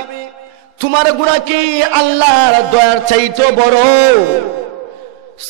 তোমার গুণা কি আল্লাহর দয়ার চাইতো বড়?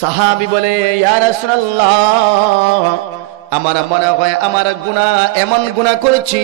সাহাবি বলে আমার মনে হয় আমার গুনাহ এমন গুনাহ করেছি,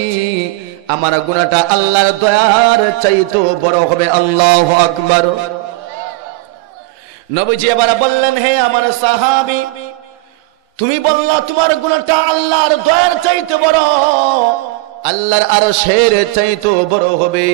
আমার গুনাহটা আল্লাহর দয়ার চাইতো বড় হবে। আল্লাহ আকবার। নবীজি এবার বললেন, হে আমার সাহাবী তুমি বললা তোমার গুণটা আল্লাহর দয়ার চাইতে বড়। আল্লাহর আরও শের চাইতো বড় হবে,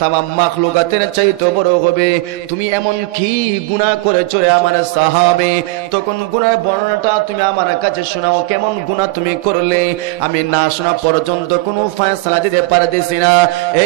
তামাম মাখলুকাতের চাইতো বড় হবে। তুমি এমন কি গুনাহ করে চলে আমার সাহাবে? তখন গুনার বর্ণনাটা তুমি আমার কাছে শোনাও, কেমন গুনাহ তুমি করলে? আমি না শোনা পর্যন্ত কোনো ফয়সালা দিতে পারতেছি না।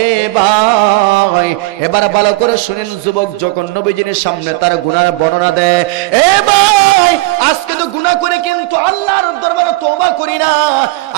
এ ভাই, এবার ভালো করে শুনেন যুবক, যখন নবীজির সামনে তার গুণার বর্ণনা দেয়, এ ভাই, আজকে তো গুনাহ করে কিন্তু আল্লাহর দরবারে তওবা করি না।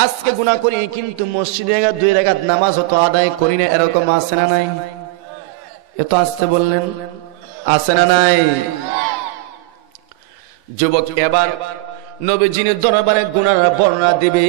আজকে গুনাহ করি কিন্তু মসজিদে দুই রেখাত নামাজ হতো, আদায় করি না এরকম আছে না নাই? এত আসতে বললেন, আছে না নাই? যুবক, এবার নবীজিনের দরবারে গুনার বর্ণনা দিবে,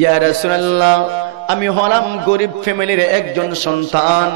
ইয়া রাসূলুল্লাহ আমি হলাম গরিব ফ্যামিলির একজন সন্তান।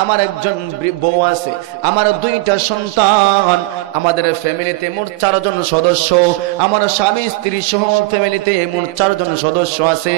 আমার একজন বউ আছে, আমার দুইটা সন্তান। আমাদের ফ্যামিলিতে মোট চারজন সদস্য। আমার স্বামী, স্ত্রী সহ ফ্যামিলিতে মোট চারজন সদস্য আছে।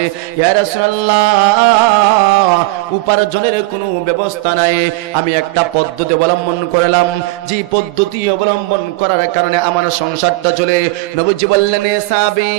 উপার্জনের কোনো ব্যবস্থা নাই। আমি একটা পদ্ধতি অবলম্বন করলাম। যে পদ্ধতি অবলম্বন করার কারণে আমার সংসারটা চলে। নবীজি বললেন সাবি,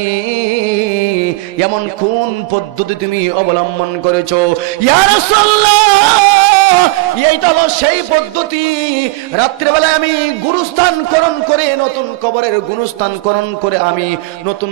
এমন কোন পদ্ধতি তুমি অবলম্বন করেছ। ইয়া রাসূলুল্লাহ এইটা হলো সেই পদ্ধতি। রাত্রেবেলায় আমি গুরুস্থান করণ করে, নতুন কবরের গুরুস্থান করণ করে আমি নতুন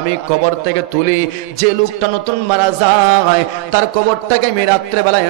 আমি কবর থেকে তুলি। যে লোকটা নতুন মারা যায়, তার কবরটাকে আমি রাত্রেবেলায়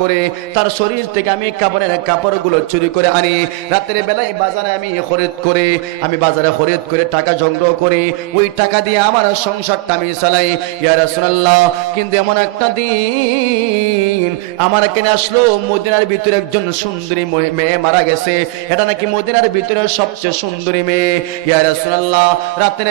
করে, তার শরীর থেকে আমি কাপড়ের কাপড়গুলো চুরি করে আনি। রাত্রে বেলায় বাজারে আমি খরিদ করে, আমি বাজারে খরিদ করে টাকা সংগ্রহ করি। ওই টাকা দিয়ে আমার সংসারটা আমি চালাই। ইয়া রাসূলুল্লাহ, কিন্তু এমন একটা দিন আমার কেন আসলো মদিনার ভিতরে একজন সুন্দরী মেয়ে মারা গেছে। এটা নাকি মদিনার ভিতরে সবচেয়ে সুন্দরী মেয়ে।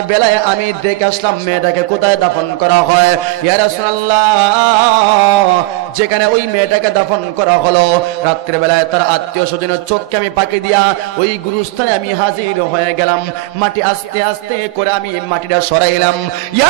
বেলায় আমি দেখে আসলাম মেয়েটাকে কোথায় দাফন করা হয়। যেখানে ওই মেয়েটাকে দাফন করা হলো। রাত্রে বেলায় তার আত্মীয় স্বজনের চোখকে আমি পাকি দিয়া ওই গুরুস্থানে আমি হাজির হয়ে গেলাম। মাটি আস্তে আস্তে করে আমি মাটিটা সরাইলাম। ইয়া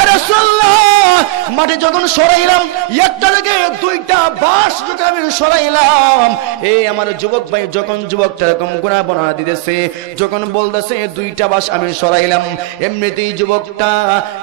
মাটি যখন সরাইলাম একটা থেকে দুইটা যখন আমি সরাইলাম। আমার যুবক ভাই যখন যুবকটা এরকম গুণা বনা দিতেছে, যখন বলতেছে, দুইটা বাস আমি সরাইলাম। এমনিতেই যুবকটা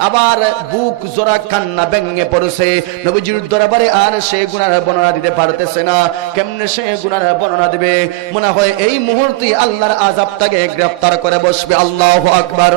আবার বুক জোড়া কান্না পড়েছে। নবীজির দরবারে আর সে গুনার বর্ণনা দিতে পারতেছে না। কেমনে সে গুনার বর্ণনা দিবে? মনে হয় এই মুহূর্তে আল্লাহর আজাবটাকে গ্রেফতার করে বসবে। আল্লাহ আকবার।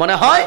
মনে হয়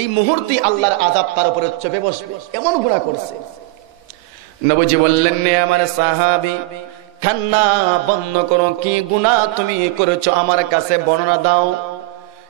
এই মুহূর্তে আল্লাহর আজাব তার উপরে চেপে বসবে। এমন গুণা করছে। নবজি বললেন আমার সাহাবি কান্না বন্ধ করো। কি গুনাহ তুমি করেছ আমার কাছে বর্ণনা দাও।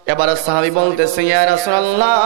এবার সাহাবি বলতেছে, ইয়া রাসূলুল্লাহ,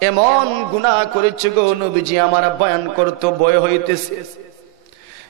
এমন গুনাহ করেছ গো নবীজি, আমার বয়ান করতে ভয় হইতেছে।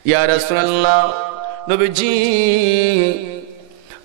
ইয়া রাসূলুল্লাহ, নবীজি,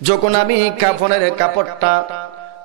যখন আমি কাফনের কাপড়টা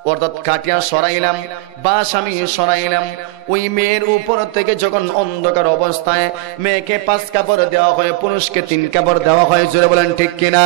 অর্থাৎ কাটিয়া সরাইলাম বাস আমি সরাইলাম ওই মেয়ের উপর থেকে যখন অন্ধকার অবস্থায় মেয়েকে পাঁচ কাপড় দেওয়া হয়, পুরুষকে তিন কাপড় দেওয়া হয়, জোরে বলেন ঠিক কিনা?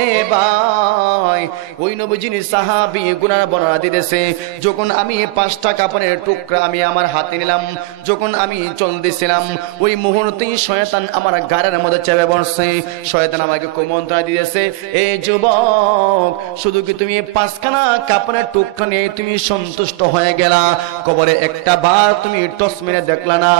এ ভাই, ওই নবীজিনী সাহাবি গুনার বর্ণনা দিতেছে, যখন আমি পাঁচটা কাপড়ের টুকরা আমি আমার হাতে নিলাম, যখন আমি চল চলতেছিলাম, ওই মুহূর্তেই শয়তান আমার গাড়ের মধ্যে চেপে বসছে। শয়তান আমাকে কুমন্ত্রণা দিয়েছে এ যুবক, শুধু কি তুমি পাঁচখানা কাপড়ের টুকরা নিয়ে তুমি সন্তুষ্ট হয়ে গেলা? কবরে একটা বার তুমি টস মেরে দেখলা না?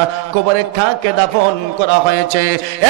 কবরে কাকে দাফন করা হয়েছে?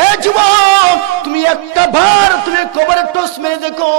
এ যুবক, তুমি একটা বার তুমি কবরে টস মেরে দেখো।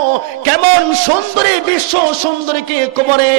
কেমন সুন্দরী, বিশ্ব সুন্দরীকে কবরে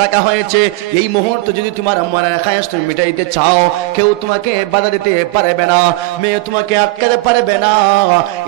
রাখা হয়েছে। এই মুহূর্তে যদি তোমার মনের খায়াস তুমি মিটাইতে চাও, কেউ তোমাকে বাধা দিতে পারবে না। মেয়ে তোমাকে আটকাতে পারবে না।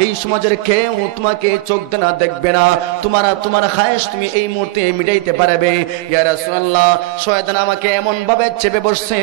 এই সমাজের কেউ তোমাকে চোখ দেনা দেখবে না। তোমার তোমার খায়াস তুমি এই মুহূর্তে মিটাইতে পারবে। ইয়া রাসূলুল্লাহ, শয়তান আমাকে এমন ভাবে চেপে বসছে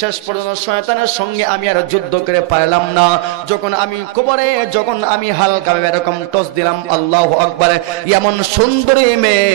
শেষ পর্যন্ত শয়তানের সঙ্গে আমি আর যুদ্ধ করে পারলাম না। যখন আমি কবরে, যখন আমি হালকা এরকম টস দিলাম, আল্লাহ আকবার, এমন সুন্দরী মেয়ে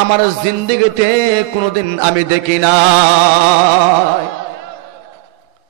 আমার জিন্দিগিতে কোনোদিন আমি দেখি না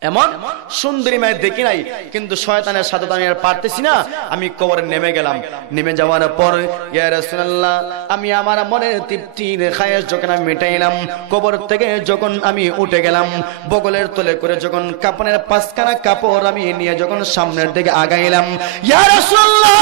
এমন সুন্দরী মেয়ে দেখি নাই কিন্তু শয়তানের সাথে আমি আর পারতেছি না। আমি কবরে নেমে গেলাম। নেমে যাওয়ার পর ইয়া রাসূলুল্লাহ আমি আমার মনের তৃপ্তির খায়েশ যখন আমি মেটাইলাম কবর থেকে যখন আমি উঠে গেলাম বগলের তলে করে যখন কাপড়ের পাঁচখানা কাপড় আমি নিয়ে যখন সামনের দিকে আগাইলাম ইয়া রাসূলুল্লাহ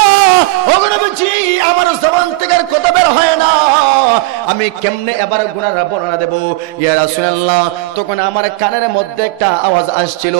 ওগো নবীজি আমার জবান থেকে আর কথা বের হয় না। আমি কেমনে এবার গুনার বর্ণনা দেব? ইয়া রাসূলুল্লাহ তখন আমার কানের মধ্যে একটা আওয়াজ আসছিল।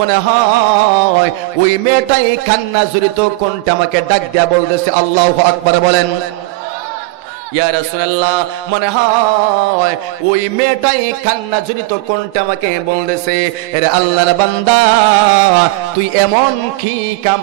মনে হয়, ওই মেয়েটাই কান্না জড়িত কোনটা আমাকে ডাক দিয়া বলতেছে, আল্লাহ আকবার বলেন। মনে হয় ওই মেয়েটাই কান্না কোনটা আমাকে বলতেছে? আল্লাহর বান্দা, তুই এমন কি কাম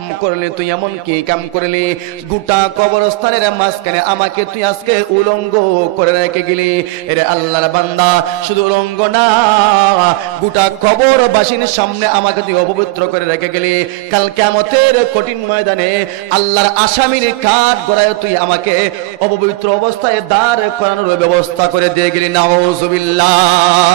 তুই এমন কি কাম করলি? গোটা কবরস্থানের মাঝখানে আমাকে তুই আজকে উলঙ্গ করে রেখে গেলি। এর আল্লাহর বান্দা, শুধু উলঙ্গ না, গোটা কবরবাসীর সামনে আমাকে তুই অপবিত্র করে রেখে গেলি। কাল কিয়ামতের কঠিন ময়দানে আল্লাহর আসামির কাঠ গড়ায় তুই আমাকে অপবিত্র অবস্থা অবস্থায় দাঁড় করানোর ব্যবস্থা করে দিয়ে গেলি নাওজবিল্লা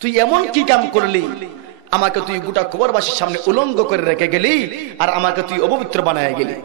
তুই এমন কি কাম করলি? আমাকে তুই গোটা কবরবাসীর সামনে উলঙ্গ করে রেখে গেলি আর আমাকে তুই অপবিত্র বানায় গেলি।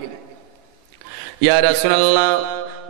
ইয়া রাসূলুল্লাহ,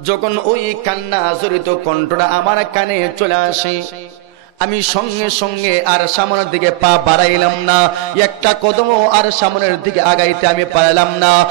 যখন ওই কান্না জড়িত কণ্ঠটা আমার কানে চলে আসে আমি সঙ্গে সঙ্গে আর সামনের দিকে পা বাড়াইলাম না। একটা কদম আর সামনের দিকে আগাইতে আমি পারলাম না।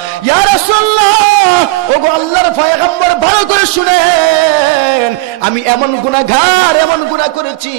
ভালো করে শুনেন। আমি এমন গুনাহগার, এমন গুনাহ করেছি।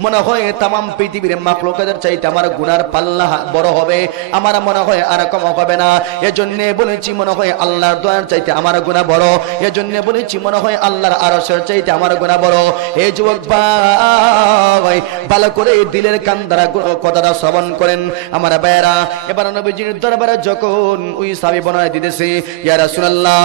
মনে হয় তামাম পৃথিবীর মাখলুকাদের চাইতে আমার গুনার পাল্লা বড় হবে। আমার মনে হয় আর কম হবে না। এজন্য বলেছি, মনে হয় আল্লাহর দয়ার চাইতে আমার গুণা বড়। এজন্য বলেছি, মনে হয় আল্লাহর আরশের চাইতে আমার গুণা বড়। এই যুবক ভাই ভালো করে দিলের কান দ্বারা কথাটা শ্রবণ করেন। আমার ভাইয়েরা, এবার নবীজির দরবারে যখন ওই সাবি বনায় দিতেছে, ইয়া রাসূলুল্লাহ,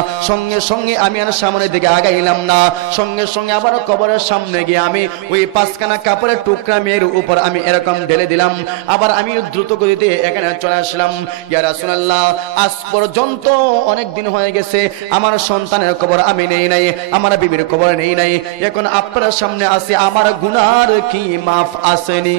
সঙ্গে সঙ্গে আমি আর সামনের দিকে আগাইলাম না। সঙ্গে সঙ্গে আবার কবরের সামনে গিয়ে আমি ওই পাঁচখানা কাপড়ের টুকরা মেয়ের উপর আমি এরকম ঢেলে দিলাম। আবার আমি দ্রুত গতিতে এখানে চলে আসলাম। ইয়া রাসূলুল্লাহ, আজ পর্যন্ত অনেক দিন হয়ে গেছে, আমার সন্তানের কবর আমি নেই নাই, আমার বিবির কবর নেই নাই। এখন আপনার সামনে আছে আমার গুনার কি মাফ আসেনি?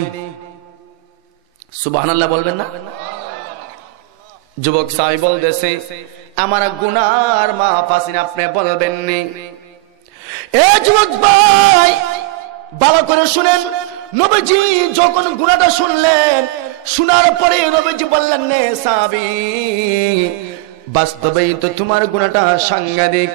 সুবহানাল্লাহ বলবেন না? যুবক সাহেব বলতেছে, আমার গুনার মাফ আসেনি, আপনি বলবেন নি। এ যুবক ভাই, ভালো করে শুনেন। নবীজি যখন গুনাটা শুনলেন, শোনার পরে নবীজি বললেন, নে সাবি, বাস্তবেই তো তোমার গুনাটা সাংঘাতিক।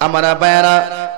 আমার বায়রা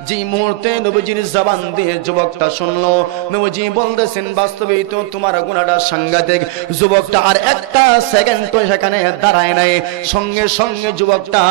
যে মুহূর্তে নবীজির জবান দিয়ে যুবকটা শুনলো, নবীজি বলতেছেন বাস্তবেই তো তোমার গুণাটা সাংঘাতিক। যুবকটা আর একটা সেকেন্ড তো সেখানে দাঁড়ায় নাই। সঙ্গে সঙ্গে যুবকটা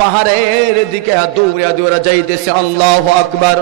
পাহাড়ের দিকে দৌড়া দৌড়া যাইতেছে। আল্লাহ আকবার।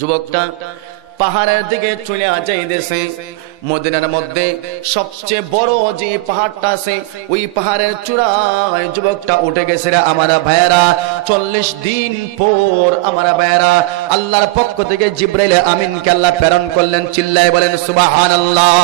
যুবকটা পাহাড়ের দিকে চলে যাইতেছে। মদিনার মধ্যে সবচেয়ে বড় যে পাহাড়টা আছে, ওই পাহাড়ের চূড়ায় যুবকটা উঠে গেছে রে আমার ভাইয়েরা। চল্লিশ দিন পর আমার ভাইয়েরা, আল্লাহর পক্ষ থেকে জিব্রাইল আমিনকে আল্লাহ প্রেরণ করলেন, চিল্লায় বলেন সুবাহান আল্লাহ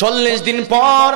চল্লিশ দিন পর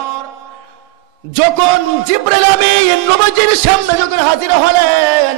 যখন জিব্রাইল আমিন নবীজির সামনে যখন হাজির হলেন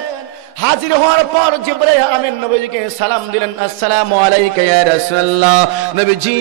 হাজির হওয়ার পর জিব্রাইল আমিন নবীজিকে সালাম দিলেন, আসসালামু আলাইকা ইয়া রাসূলুল্লাহ। নবীজি,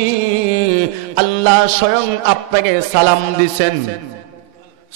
আল্লাহ স্বয়ং আপনাকে সালাম দিবেন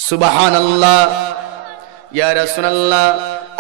সুবহানাল্লাহ। ইয়া রাসূলুল্লাহ।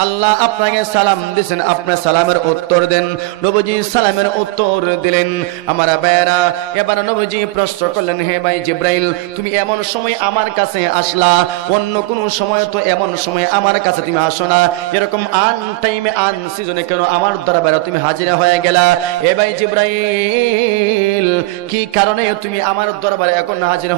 আল্লাহ আপনাকে সালাম দিয়েছেন আপনার সালামের উত্তর দেন, নবজি সালামের উত্তর দিলেন। আমার ভাইয়েরা, এবার নবজি প্রশ্ন করলেন, হে ভাই জিব্রাইল, তুমি এমন সময় আমার কাছে আসলা? অন্য কোন সময় তো এমন সময় আমার কাছে তুমি আসো না। এরকম আন টাইমে, আন সিজনে কেন আমার দরবারে তুমি হাজিরা হয়ে গেলা? এ ভাই জিব্রাইল, কি কারণে তুমি আমার দরবারে এখন হাজির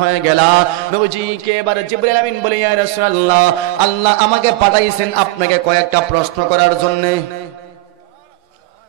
হয়ে গেলা? নবজিকে এবার জিব্রাইল আমিন বলে, ইয়া রাসূলুল্লাহ, আল্লাহ আমাকে পাঠাইছেন, আপনাকে কয়েকটা প্রশ্ন করার জন্য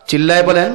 চিল্লায় বলেন,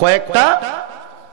কয়েকটা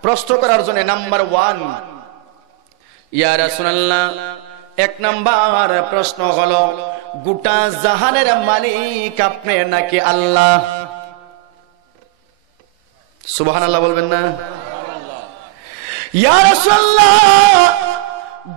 প্রশ্ন করার জন্য, নাম্বার ওয়ান, ইয়া রাসূলুল্লাহ, এক নাম্বার প্রশ্ন হলো, গোটা জাহানের মালিক আপনি নাকি আল্লাহ? সুবহানাল্লাহ বলবেন না।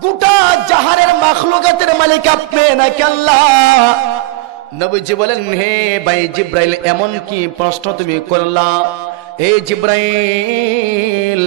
গোটা জাহানের মাখলুকাতের মালিক আপনি নাকি আল্লাহ? নবীজি বলেন, হে ভাই জিব্রাইল, এমন কি প্রশ্ন তুমি করলা? হে জিব্রাইল,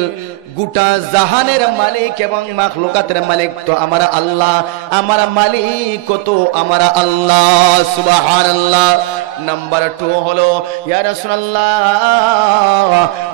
গোটা জাহানের মালিক এবং মাখলুকাতের মালিক তো আমার আল্লাহ, আমার মালিক তো আমার আল্লাহ সুবাহার সুবহানাল্লাহ। নাম্বার টু হলো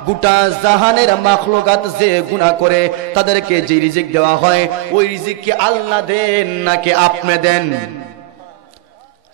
গোটা জাহানের মাখলুকাত যে গুনাহ করে তাদেরকে যে রিজিক দেওয়া হয়, ওই রিজিক কি আল্লাহ দেন নাকি আপনি দেন?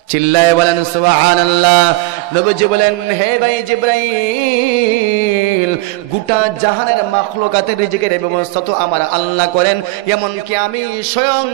চিল্লায় বলেন, সুবহানাল্লাহ। নবীজি বলেন, হে ভাই জিব্রাই গোটা জাহানের মাখলকাতের রিজিকের ব্যবস্থা তো আমার আল্লাহ করেন। এমনকি আমি স্বয়ং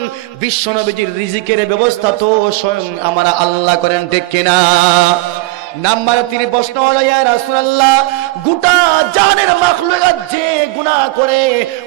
বিশ্ব নবীজির রিজিকের ব্যবস্থা তো স্বয়ং আমার আল্লাহ করেন, ঠিক কিনা? নাম্বার তিনি প্রশ্ন হলো, ইয়া রাসূলুল্লাহ, গোটা জানের মাখলুকাত যে গুনাহ করে,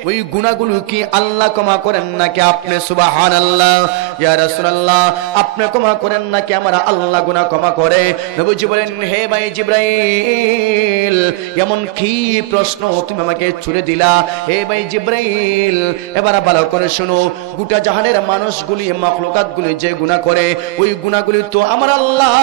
ওই গুনাহগুলো কি আল্লাহ ক্ষমা করেন নাকি আপনি সুবহানাল্লাহ? ইয়া রাসূলুল্লাহ, আপনি ক্ষমা করেন নাকি আমার আল্লাহ গুনাহ ক্ষমা করে? নবীজি বলেন, হে ভাই জিব্রাইল, এমন কি প্রশ্ন তুমি আমাকে ছুড়ে দিলা? হে ভাই জিব্রাইল, এবার ভালো করে শোনো, গোটা জাহানের মানুষগুলি, মাখলুকাতগুলি যে গুনাহ করে, ওই গুনাহগুলি তো আমার আল্লাহ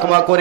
ক্ষমা করে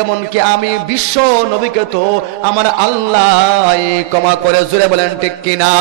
এমনকি আমি বিশ্ব নবীকে তো আমার আল্লাহ ক্ষমা করে জুড়ে বলেন, ঠিক কিনা?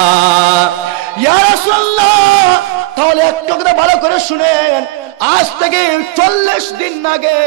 তাহলে একটু ভালো করে শুনেন। আজ থেকে চল্লিশ দিন আগে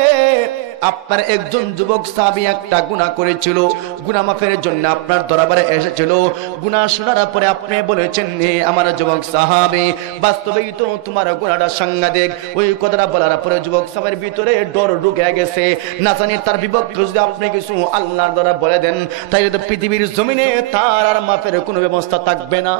আপনার একজন যুবক সাবি একটা গুণা করেছিল গুণা মাফের জন্য আপনার দরবারে এসেছিল। গুণা শোনার পরে আপনি বলেছেন আমার যুবক সাহাবি বাস্তবেই তো তোমার গুণাটা সাংঘাতিক। ওই কথাটা বলার পরে যুবক সাহেবের ভিতরে ডর ঢুকে গেছে। না জানি তার বিপক্ষে যদি আপনি কিছু আল্লাহর দ্বারা বলে দেন তাই তো পৃথিবীর জমিনে তার আর মাফের কোনো ব্যবস্থা থাকবে না।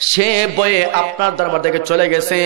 সে বয়ে আপনার দরবার থেকে চলে গেছে।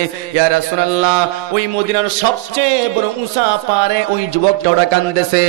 ওই মদিনার সবচেয়ে বড় উঁচা পারে ওই যুবকটা ওটা কান্দেছে।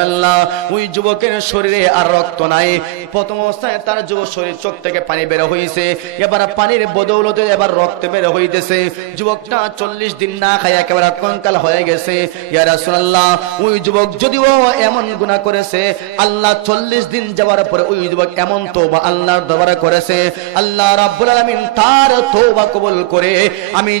ওই যুবকের শরীরে আর রক্ত নাই। প্রথম অবস্থায় তার যুবক শরীর চোখ থেকে পানি বের হয়েছে এবার পানির বদৌলতে এবার রক্ত বের হইতেছে। যুবকটা চল্লিশ দিন না খায় একেবারে কঙ্কাল হয়ে গেছে। ইয়া রাসূলুল্লাহ, ওই যুবক যদিও এমন গুনাহ করেছে, আল্লাহ চল্লিশ দিন যাওয়ার পরে ওই যুবক এমন তোবা আল্লাহর দরবারে করেছে। আল্লাহ রাব্বুল তার তওবা কবুল করে আমি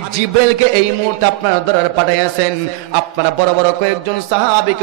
এই মুহূর্তে পাঠাইয়াছেন। আপনারা বড় বড় কয়েকজন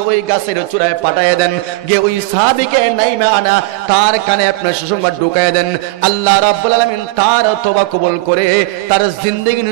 ওই গাছের চূড়ায় দেন। ওই আনা, তার কানে আপনার সুসংবাদ দেন। আল্লাহ রাব্বুল তার করে তার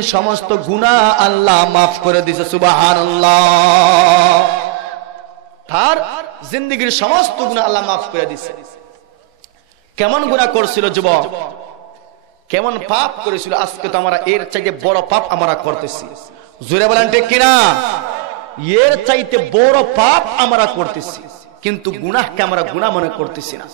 সমস্ত গুনাহ আল্লাহ মাফ করে সুবহানাল্লাহ। তার সমস্ত গুণা আল্লাহ মাফ করে দিছে কেমন গুণা করছিল যুবক? কেমন পাপ করেছিল? আজকে তো আমরা এর চাইতে বড় পাপ আমরা করতেছি। জোরে বলেন ঠিক কিনা? এর চাইতে বড় পাপ আমরা করতেছি। কিন্তু গুনাহকে আমরা গুনাহ মনে করতেছি না।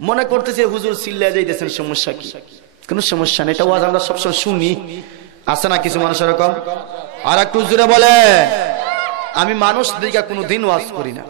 মনে করতেছি হুজুর সিল্লা যাইতেছেন সমস্যা কি? কোনো সমস্যা নেই এটা ওয়াজ আমরা সবসময় শুনি। আছে না কিছু মানুষ এরকম? আর একটু জোরে বলে আমি মানুষ দিকে কোনো দিন ওয়াজ করি না।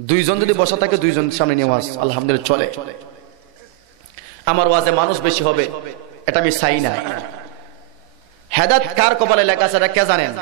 দুইজন যদি বসা থাকে দুইজন সামনে নিয়ে ওয়াজ আলহামদুলিল্লাহ চলে। আমার ওয়াজে মানুষ বেশি হবে। এটা আমি চাই না। হেদাত কার কপালে লেখা আছে এটা কে জানেন?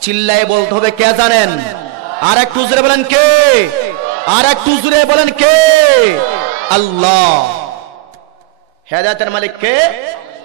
চিল্লায় বলতে হবে, কে জানেন? আর একটু জুড়ে বলেন কে? আর একটু জুড়ে বলেন কে? আল্লাহ। হেদায়তের মালিক কে?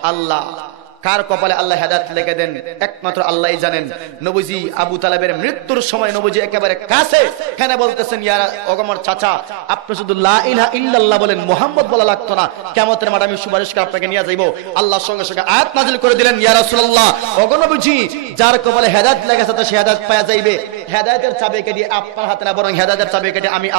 আল্লাহ। কার কপালে আল্লাহ হেদায়ত লেগে দেন? একমাত্র আল্লাহই জানেন। নবীজি আবু তালেবের মৃত্যুর সময় নবীজি একেবারে কাছে কেন বলতেছেন ইয়ারা অগমর চাচা, আপনি শুধু লা ইলাহা ইল্লাল্লাহ বলেন, মোহাম্মদ বলা লাগতো না। কেমতের মাঠে আমি সুপারিশ করে আপনাকে নিয়ে যাইবো। আল্লাহর সঙ্গে সঙ্গে আয়াত নাজিল করে দিলেন, ইয়া রাসূলুল্লাহ অগনবীজি যার কপালে হেদায়েত লেগেছে তো সে হেদায়েত পাওয়া যাইবে। হেদায়েতের চাবি কেটে আপনার হাতে না, বরং হেদায়েতের চাবি কেটে আমি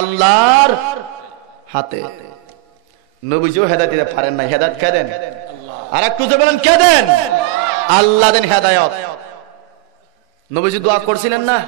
আল্লাহর হাতে। নবীজিও হেদায়েত দিতে পারেন না হেদায়েত কে দেন? আর একটু যে বলেন, কে দেন? আল্লাহ দেন হেদায়ত। নবীজি দোয়া করছিলেন না?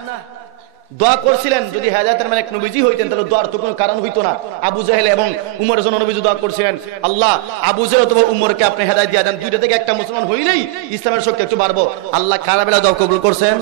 দোয়া করছিলেন, যদি হেদায়তের মানে নবীজি হইতেন, তাহলে দোয়ার তো কোনো কারণ হইতো না। আবু জাহেল এবং উমরের জন্য নবীজি দোয়া করছিলেন, আল্লাহ, আবু জাহেল অথবা উমরকে আপনি হেদায়ত দিয়ে দেন। দুইটা থেকে একটা মুসলমান হইলেই ইসলামের শক্তি একটু বাড়বো। আল্লাহ কারা বেলা দোয়া কবুল করছেন?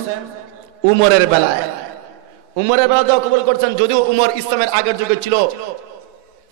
উমরের বেলায়। উমরের বেলা দোয়া কবুল করছেন, যদিও উমর ইসলামের আগের যুগে ছিল।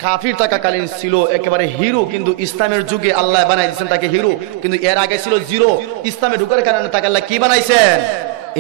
কাফির থাকাকালীন ছিল, একেবারে হিরো, কিন্তু ইসলামের যুগে আল্লাহ বানাই দিয়েছেন তাকে হিরো। কিন্তু এর আগে ছিল জিরো। ইসলামে ঢুকার কারণে তাকে আল্লাহ কি বানাইছেন?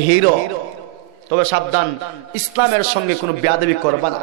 হিরো। তবে সাবধান, ইসলামের সঙ্গে কোনো বেয়াদবি করবা না।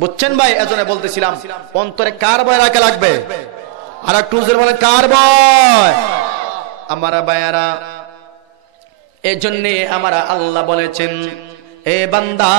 বুঝছেন ভাই? এজনে বলতেছিলাম, অন্তরে কার ভয় রাখা লাগবে? আর একটু বলেন, কার ভয়? আমার ভাইয়ারা এই জন্য আমার আল্লাহ বলেছেন, এ বান্দা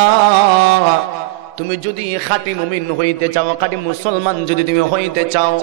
তুমি যদি খাঁটি মুমিন হইতে চাও, খাঁটি মুসলমান যদি তুমি হইতে চাও,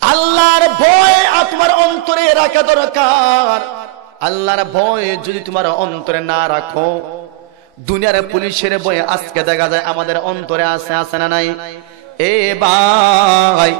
আল্লাহর ভয় তোমার অন্তরে রাখা দরকার। আল্লাহর ভয় যদি তোমার অন্তরে না রাখো, দুনিয়ার পুলিশের বয়ে আজকে দেখা যায় আমাদের অন্তরে আছে আছে না নাই? এ ভাই,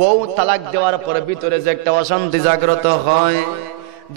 বউ তালাক দেওয়ার পরে ভিতরে যে একটা অশান্তি জাগ্রত হয়।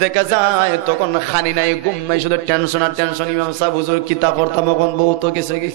দেখা যায়, তখন খানি নাই গুম নাই, শুধু টেনশন আর টেনশন ইমাম সাহেব, হুজুর কিতা করতাম এখন বউ তো গেছে কি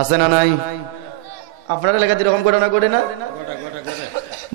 আছে না নাই? আপনার এরকম করে না করে না?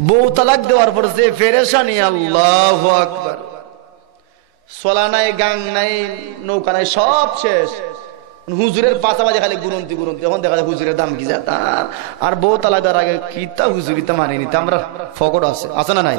বউ তালাক দেওয়ার পর যে ফেরেশানি, আল্লাহ আকবার। সোলা নাই, গাং নাই, নৌকা নাই, সব শেষ। হুজুরের পাশাপাশি খালি গুরন্তি গুরন্তি এখন দেখা যায় হুজুরের দাম কি যা তার আর বউ তালাক দেওয়ার আগে কিতা হুজুরিতা মানি নিতে? আমরা ফকট আছে। আছে না নাই?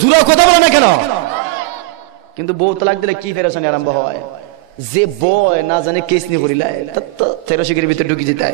জুরা কথা বলে না কেন? কিন্তু বউ তালাক দিলে কি ফেরেশানি আরম্ভ হয়? যে বয় না জানে কেস করিলায় করিলাই তেরো শিখের ভিতরে ঢুকি যেতে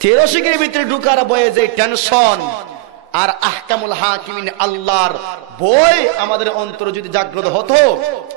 তেরোশিকের ভিতরে ঢুকার বয়ে যে টেনশন আর আহকামুল হাকিমিন আল্লাহর বই আমাদের অন্তর যদি জাগ্রত হতো,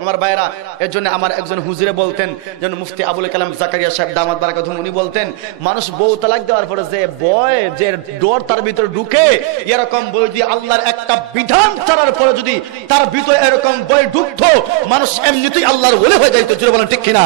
আমার ভাইরা এর জন্য আমার একজন হুজুরে বলতেন, যেন মুফতি আবুল কালাম জাকারিয়া সাহেব দামাত বারাকাত উনি বলতেন, মানুষ বউ তালাক দেওয়ার পরে যে বয় যে ডোর তার ভিতরে ঢুকে, এরকম বই দিয়ে আল্লাহর একটা বিধান ছাড়ার পরে যদি তার ভিতরে এরকম বই ঢুকতো, মানুষ এমনিতেই আল্লাহর ওলি হয়ে যাইতো জুড়ে বলেন ঠিক কিনা?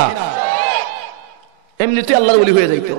এমনিতেই আল্লাহর ওলি হয়ে যাইতো।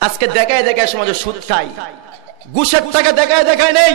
আজকে দেখায় দেখায় সমাজে সুদ খাই ঘুষের টাকা দেখায় দেখায় নেই।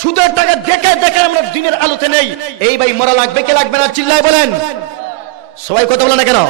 সুদের টাকা দেখায় দেখায় আমরা দিনের আলোতে নেই। এই ভাই মরা লাগবে, কে লাগবে না চিল্লায় বলেন। সবাই কথা বলে না কেন?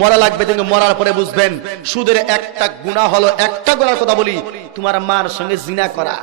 মরা লাগবে তুমি মরার পরে বুঝবেন। সুদের একটা গুণা হলো একটা গুণার কথা বলি, তোমার মার সঙ্গে জিনা করা।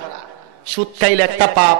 সুদ খাইলে একটা পাপ।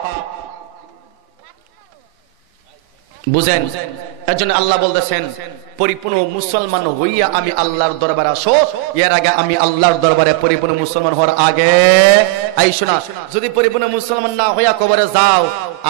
বুঝেন? এর জন্য আল্লাহ বলতেছেন পরিপূর্ণ মুসলমান হইয়া আমি আল্লাহর দরবারে আসো। এর আগে আমি আল্লাহর দরবারে পরিপূর্ণ মুসলমান হওয়ার আগে আইসো না যদি পরিপূর্ণ মুসলমান না হইয়া কবরে যাও,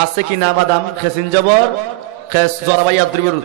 আছে কি না বাদাম? খেসিন জবর? খেস, জরাবাইয়া দ্রিবুর।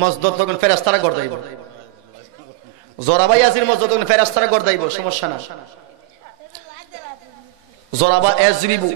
মসদত তখন ফেরেস্তারা গড় যাইব। জরাবাই আজির মসদত তখন ফেরেস্তারা গড় যাইব, সমস্যা না জরাবা এজরিবু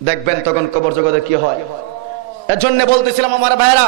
দেখবেন তখন কবর জগতে কি হয়? এর জন্য বলতেছিলাম আমার ভাইরা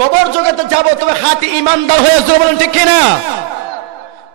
কবর জগতে যাব তবে খাঁটি ইমানদার হয়ে জোর বলেন ঠিক কিনা?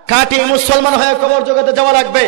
খাঁটি মুসলমান হয়ে কবর জগতে যাওয়া লাগবে।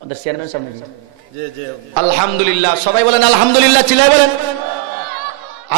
আমাদের চেয়ারম্যান সামনে? আলহামদুলিল্লাহ সবাই বলেন আলহামদুলিল্লাহ চিল্লাই বলেন।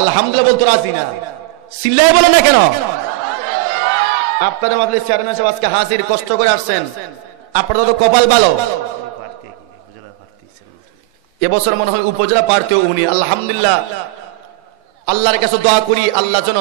আলহামদুলিল্লাহ বলতো রাজি না। চিল্লাই বলেন না কেন? আপনাদের মাত্র চেয়ারম্যান সাহেব আজকে হাসির কষ্ট করে আসছেন। আপনাদের তো কপাল ভালো। এবছর মনে হয় উপজেলা প্রার্থীও উনি আলহামদুলিল্লাহ। আল্লাহর কাছে দোয়া করি, আল্লাহ যেন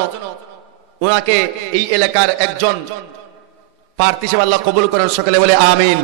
ওনাকে এই এলাকার একজন প্রার্থী হিসেবে আল্লাহ কবুল করেন। সকালে বলে আমিন।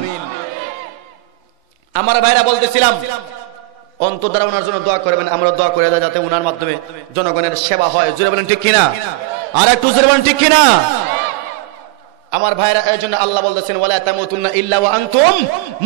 আমার ভাইরা বলতেছিলাম, অন্তর ওনার জন্য দোয়া করবেন, আমরা দোয়া করে দেয় যাতে ওনার মাধ্যমে জনগণের সেবা হয়। জুড়ে বলেন ঠিক কিনা? আর একটু জোরে বলেন ঠিক কিনা? আমার ভাইরা, এই জন্য আল্লাহ বলতেছেন, ওয়ালা তামুতুন্না ইল্লা ওয়া আনতুম।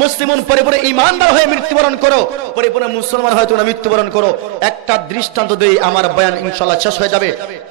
মুসলিমুন পরিপূর্ণ ঈমানদার হয়ে মৃত্যুবরণ করো, পরিপূর্ণ মুসলমান হয়ে তোমরা মৃত্যুবরণ করো। একটা দৃষ্টান্ত দেই আমার বয়ান ইনশাআল্লাহ শেষ হয়ে যাবে।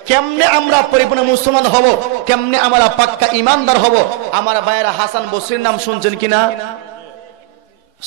কেমনে আমরা পরিপূর্ণ মুসলমান হব? কেমনে আমরা পাক্কা ঈমানদার হব? আমার ভাইরা হাসান বসরির নাম শুনছেন কিনা?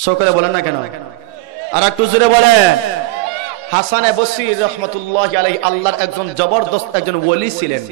সকলে বলেন না কেন? আর একটু জোরে বলেন। হাসান বসির রহমতুল্লাহ আলাই আল্লাহর একজন জবরদস্ত একজন ওলি ছিলেন।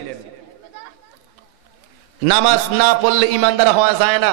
নামাজ না পড়লে ইমানদার হওয়া যায় না।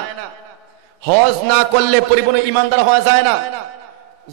হজ না করলে পরিপূর্ণ ইমানদার হওয়া যায় না।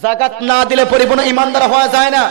জাকাত না দিলে পরিপূর্ণ ইমানদার হওয়া যায় না।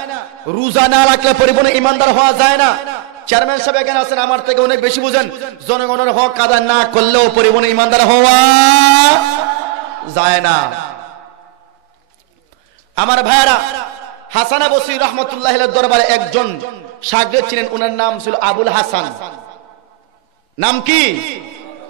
রোজা না রাখলে পরিপূর্ণ ইমানদার হওয়া যায় না। চেয়ারম্যান সাহেব এখানে আছেন, আমার থেকে অনেক বেশি বুঝেন। জনগণের হক আদায় না করলেও পরিপূর্ণ ইমানদার হওয়া যায় না। আমার ভাইয়ারা, হাসানা বসির রহমতুল্লাহ দরবারে একজন সাগরেদ ছিলেন ওনার নাম ছিল আবুল হাসান। নাম কি?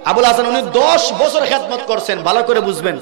আবুল হাসান, উনি দশ বছর খেদমত করছেন, ভালো করে বুঝবেন।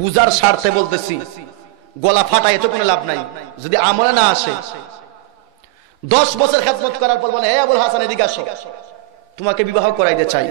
বুজার স্বার্থে বলতেছি, গলা ফাটা এত কোনো লাভ নাই, যদি আমলে না আসে। দশ বছর খেদমত করার পর হে আবুল হাসান, এদিকে আসো। তোমাকে বিবাহ করাইতে চাই।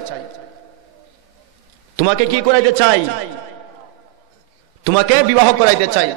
তোমাকে কি করাইতে চাই? তোমাকে বিবাহ করাইতে চাই।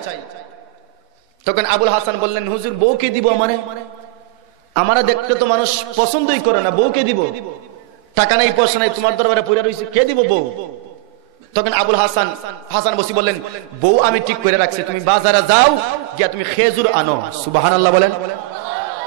তখন আবুল হাসান বললেন, হুজুর, বউকে দিব মানে? আমারা দেখতে তো মানুষ পছন্দই করে না, বউকে দিব। টাকা নাই, পয়সা নাই, তোমার দরবারে পড়ে রয়েছে কে দিব বউ? তখন আবুল হাসান হাসান বসি বললেন, বউ আমি ঠিক করে রাখছি, তুমি বাজারে যাও, গিয়া তুমি খেজুর আনো। সুবাহান আল্লাহ বলেন।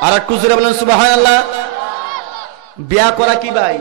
আর একটু জোরে বলেন সুবাহান আল্লাহ বিয়া করা কি ভাই?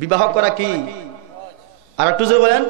বিবাহ করা কি? আর একটু জোরে বলেন,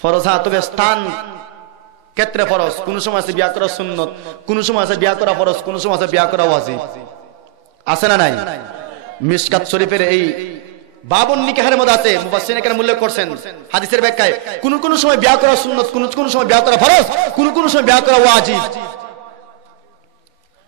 ফরজ হ্যাঁ তবে স্থান ক্ষেত্রে ফরজ? কোন সময় আছে বিয়া করা সুন্নত? কোন সময় আছে বিয়া করা ফরজ? কোন সময় আছে বিয়া করা ওয়াজিব? আছে না নাই? মিশকাত শরীফের এই বাবন নিকাহের মধ্যে আছে, মুফাসসিরিন এখানে উল্লেখ করছেন। হাদিসের ব্যাখ্যায়, কোন কোন সময় বিয়া করা সুন্নত, কোন কোন সময় বিয়া করা ফরজ, কোন কোন সময় বিয়া করা ওয়াজিব।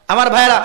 আমার ভাইরা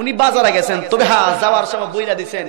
উনি বাজারে গেছেন, তবে হ্যাঁ যাওয়ার সময় বইরা দিছেন,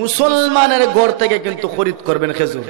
মুসলমানের ঘর থেকে কিন্তু খরিদ করবেন খেজুর।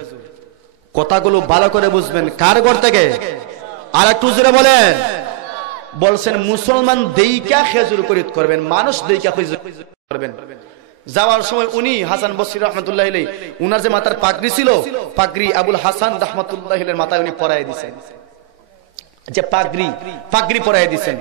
কথাগুলো ভালো করে বুঝবেন, কার ঘর থেকে? আর একটু জোরে বলেন। বলছেন, মুসলমান দেইকা খেজুর খরিদ করবেন, মানুষ দেইকা খেজুর করবেন। যাওয়ার সময় উনি হাসান বসির রহমতুল্লাহ উনার যে মাথার পাগড়ি ছিল, পাগড়ি আবুল হাসান রহমতুল্লাহ মাথায় উনি পরাই দিছেন। যে পাগড়ি পাগড়ি পরাই দিছেন।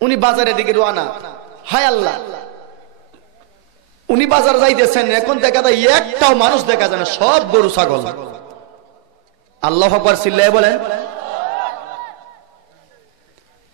উনি বাজারের দিকে রোয়ানা হায় আল্লাহ। উনি বাজার যাইতেছেন, এখন দেখা যায় একটাও মানুষ দেখা যায় না, সব গরু, ছাগল। আল্লাহ বলেন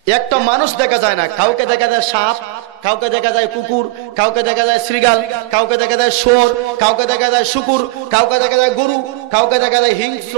একটা মানুষ দেখা যায় না। কাউকে দেখা যায় সাপ কাউকে দেখা যায় কুকুর কাউকে দেখা যায় শ্রীগাল কাউকে দেখা যায় শোর কাউকে দেখা যায় শুকুর কাউকে দেখা যায় গরু কাউকে দেখা যায় হিংস্র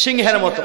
সিংহের মতো।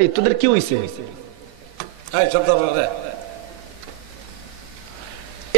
এই তোদের কি হইছে? there.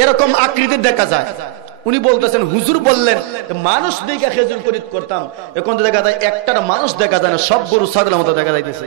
এরকম আকৃতির দেখা যায়। উনি বলতেছেন, হুজুর বললেন মানুষ দেখে খেজুর খরিদ করতাম। এখন তো দেখা যায় একটার মানুষ দেখা যায় না, সব গরু ছাগলের মতো দেখা যাইতেছে।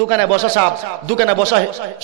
দোকানে বসা সাপ, দোকানে বসা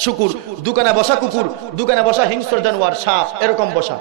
শুকুর, দোকানে বসা কুকুর, দোকানে বসা হিংস্র জানোয়ার, সাপ, এরকম বসা।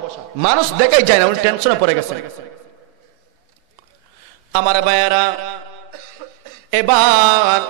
মানুষ দেখাই যায় না, উনি টেনশনে পড়ে গেছে। আমার ভাইয়ারা, এবার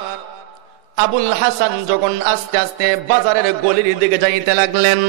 আবুল হাসান যখন আস্তে আস্তে বাজারের গলির দিকে যাইতে লাগলেন,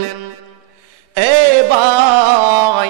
এ ভাই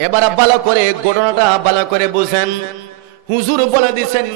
এবার ভালো করে ঘটনাটা ভালো করে বুঝেন। হুজুর বলে দিছেন,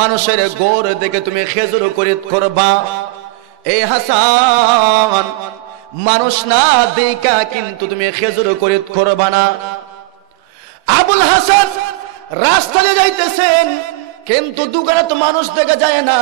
মানুষের গোর দেখে তুমি খেজুর করে করবা। এই হাসান, মানুষ না দেখা কিন্তু তুমি খেজুর করে করবা না। আবুল হাসান রাস্তায় যাইতেছেন, কিন্তু দোকানে তো মানুষ দেখা যায় না।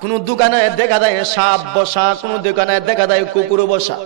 কোন দোকানে দেখা যায় সাপ বসা, কোন দোকানে দেখা যায় কুকুর বসা।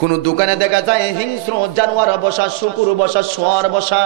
কোন দোকানে দেখা যায় হিংস্র জানোয়ার বসা, শুকুর বসা সোয়ার বসা।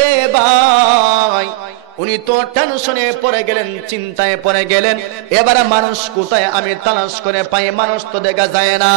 এ ভাই, উনি তো টেনশনে পড়ে গেলেন, চিন্তায় পড়ে গেলেন। এবারে মানুষ কোথায় আমি তালাশ করে পাই? মানুষ তো দেখা যায় না।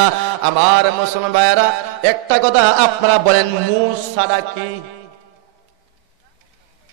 আমার মুসলমান ভাইয়েরা, একটা কথা আপনারা বলেন মুসারা কি?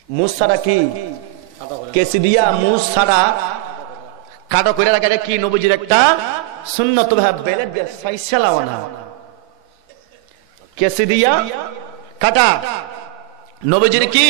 মুসারা কি? কেসি দিয়া মুসারা কাটো করে রাখা কি নবীজির একটা সাইসালাও না কেসি দিয়া কাটা। নবীজির কি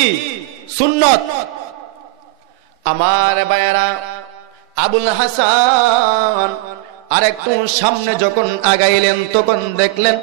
সুন্নত? আমার বায়ারা আবুল হাসান আর একটু সামনে যখন আগাইলেন, তখন দেখলেন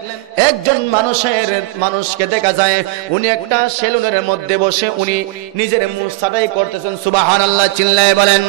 একজন মানুষের, মানুষকে দেখা যায়, উনি একটা সেলুনের মধ্যে বসে, উনি নিজের মুখ মুসাটাই করতেছেন সুবাহান আল্লাহ চিল্লায় বলেন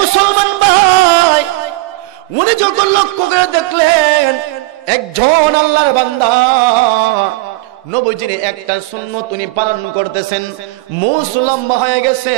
মুসলমান ভাই উনি যখন লক্ষ্য করে দেখলেন একজন আল্লাহর বান্দা নবজিনে একটা সুন্নত উনি পালন করতেছেন। মুস হয়ে গেছে।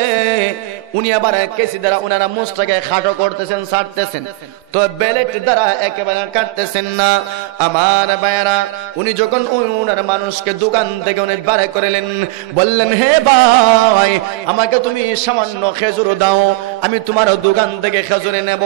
উনি আবার কেসি দ্বারা উনারা মুসটাকে খাটো করতেছেন, ছাড়তেছেন। তো বেলেট দ্বারা একেবারে কাটতেছেন না। আমার বায়রা উনি যখন উনার মানুষকে দোকান থেকে উনি বারে করিলেন, বললেন, হে ভাই, আমাকে তুমি সামান্য খেজুর দাও, আমি তোমার দোকান থেকে খেজুরে নেব।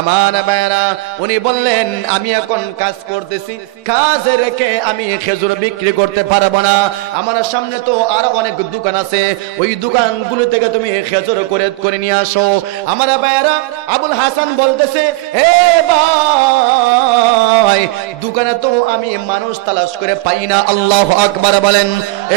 আমার বায়রা উনি বললেন, আমি এখন কাজ করতেছি। কাজে রেখে আমি খেজুর বিক্রি করতে পারব না। আমার সামনে তো আরও অনেক দোকান আছে। ওই দোকানগুলো থেকে তুমি খেজুর করে করে নিয়ে আসো। আমার ভাইয়েরা, আবুল হাসান বলতেছে হে ভাই, দোকানে তো আমি মানুষ তালাশ করে পাই না। আল্লাহ আকবার বলেন,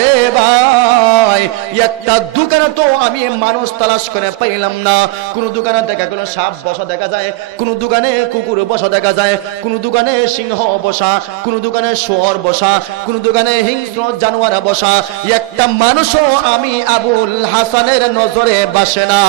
এ ভাই, একটা দোকানে তো আমি মানুষ তালাশ করে পাইলাম না। কোন দোকানে দেখা গেল সাপ বসা দেখা যায়, কোন দোকানে কুকুর বসা দেখা যায়, কোন দোকানে সিংহ বসা, কোন দোকানে শোয়ার বসা, কোন দোকানে হিংস্র জানোয়ার বসা, একটা মানুষও আমি আবুল হাসানের নজরে বাসে না।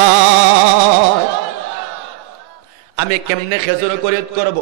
আমি কেমনে খেজুর করে করব?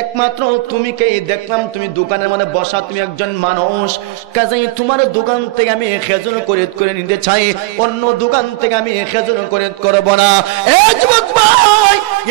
একমাত্র তুমি কে দেখলাম, তুমি দোকানের মধ্যে বসা, তুমি একজন মানুষ। কাজেই তোমার দোকান থেকে আমি খেজুর করে করে নিতে চাই, অন্য দোকান থেকে আমি খেজুর করে করব না।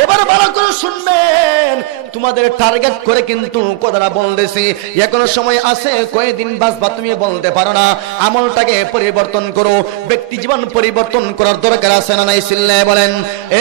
এবার ভালো করে শুনবেন। তোমাদের টার্গেট করে কিন্তু কথাটা বলতেছি। এখনও সময় আছে কয়েকদিন বাঁচবা তুমি বলতে পারো না। আমলটাকে পরিবর্তন করো। ব্যক্তি জীবন পরিবর্তন করার দরকার আছে না নাই সিল্লে বলেন।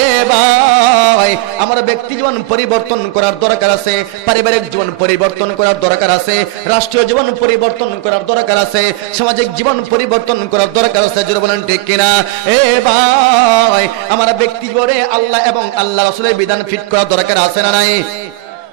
এ ভাই, আমার ব্যক্তি জীবন পরিবর্তন করার দরকার আছে পারিবারিক জীবন পরিবর্তন করার দরকার আছে, রাষ্ট্রীয় জীবন পরিবর্তন করার দরকার আছে, সামাজিক জীবন পরিবর্তন করার দরকার আছে যদি বলেন ঠিক কিনা? এ ভাই, আমার ব্যক্তি করে আল্লাহ এবং আল্লাহ রসুলের বিধান ফিট করার দরকার আছে না নাই?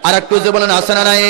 আর একটু যে বলেন নাই?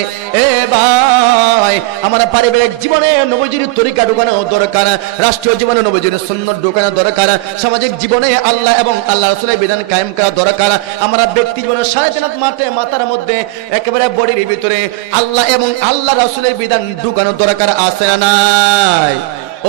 এ ভাই, আমার পারিবারিক জীবনে নবজির তরিকা ঢুকানো দরকার, রাষ্ট্রীয় জীবনে নবজির সুন্নত ঢুকানো দরকার, সামাজিক জীবনে আল্লাহ এবং আল্লাহ রসুলের বিধান কায়েম করা দরকার, আমরা ব্যক্তি জীবনে সাড়ে মাঠে, মাথার মধ্যে একেবারে বডির ভিতরে আল্লাহ এবং আল্লাহ রসুলের বিধান ঢুকানো দরকার আছে না নাই?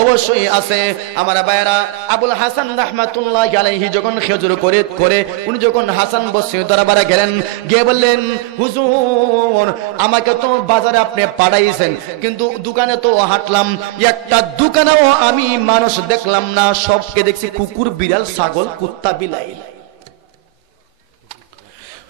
অবশ্যই আছে। আমার ভাইয়েরা, আবুল হাসান রাহমাতুল্লাহ আলাইহি যখন খেজুর করে করে উনি যখন হাসান বসরি দরবারে গেলেন, গিয়ে বললেন, হুজুর, আমাকে তো বাজারে আপনি পাঠাইছেন, কিন্তু দোকানে তো হাঁটলাম। একটা দোকানেও আমি মানুষ দেখলাম না, সবকে দেখছি কুকুর, বিড়াল, ছাগল, কুত্তা, বিলাই।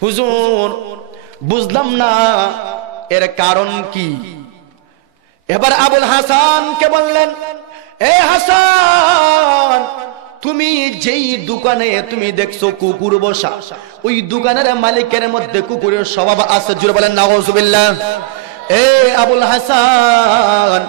হুজুর, বুঝলাম না, এর কারণ কি? এবার আবুল হাসানকে বললেন এ হাসান, তুমি যেই দোকানে তুমি দেখছ কুকুর বসা, ওই দোকানের মালিকের মধ্যে কুকুরের স্বভাব আছে জুড়ে বলেন, নাউজুবিল্লাহ। এ আবুল হাসান,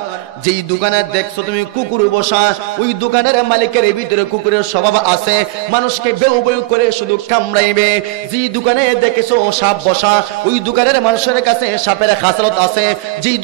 যেই দোকানে দেখছ তুমি কুকুর বসা, ওই দোকানের মালিকের ভিতরে কুকুরের স্বভাব আছে। মানুষকে বেউ বেউ করে শুধু কামড়াইবে। দোকানে দেখেছ সাপ বসা, ওই দোকানের মানুষের কাছে সাপের খাসলত আছে।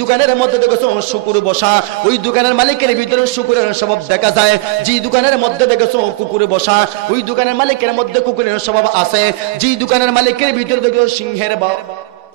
দোকানের মধ্যে দেখেছ শুকুর বসা, ওই দোকানের মালিকের ভিতরে শুকুরের স্বভাব দেখা যায়। যেই দোকানের মধ্যে দেখেছ কুকুর বসা, ওই দোকানের মালিকের মধ্যে কুকুরের স্বভাব আছে। যেই দোকানের মালিকের ভিতরে দেখেছ সিংহের বা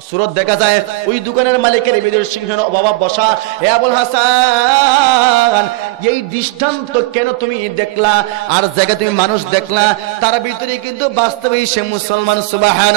সুরত দেখা যায়, ওই দোকানের মালিকের বিদের সিংহের অভাব বসা। হে আবুল হাসান, এই দৃষ্টান্ত কেন তুমি দেখলা? আর জায়গায় তুমি মানুষ দেখলা, তার ভিতরে কিন্তু বাস্তবে সে মুসলমান সুবাহান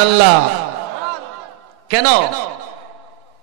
কেন?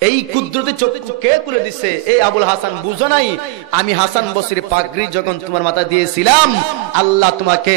এই কুদরতি চক্ষু কে করে দিছে? এই আবুল হাসান, বুঝো নাই? আমি হাসান বসির পাগড়ি যখন তোমার মাথা দিয়েছিলাম, আল্লাহ তোমাকে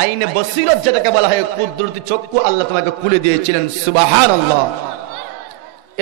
আইনে বসিরত যেটাকে বলা হয় কুদরতি চক্ষু, আল্লাহ তোমাকে খুলে দিয়েছিলেন সুবাহান আল্লাহ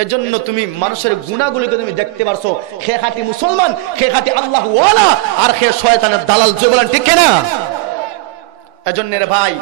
এজন্য তুমি মানুষের গুণাগুলিকে তুমি দেখতে পারছ। খে খাটি মুসলমান খে খাটি আল্লাহ আর খে শয়তানের দালাল জয় বলেন, ঠিক না এজন্য রে ভাই,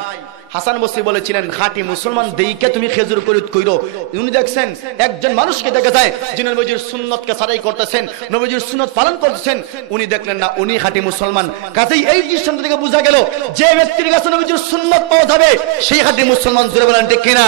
হাসান বসরি বলেছিলেন খাঁটি মুসলমান দেইকে তুমি খেজুর করে কইরো। উনি দেখছেন, একজন মানুষকে দেখা যায়, যিনি নবীজির সুন্নতকে সারাই করতেছেন, নবীজির সুন্নত পালন করতেছেন। উনি দেখলেন না, উনি খাঁটি মুসলমান। কাজেই এই দৃষ্টান্ত থেকে বোঝা গেল, যে ব্যক্তির কাছে নবীজির সুন্নত পাওয়া যাবে, সেই খাঁটি মুসলমান জুড়ে বলেন, ঠিক কিনা?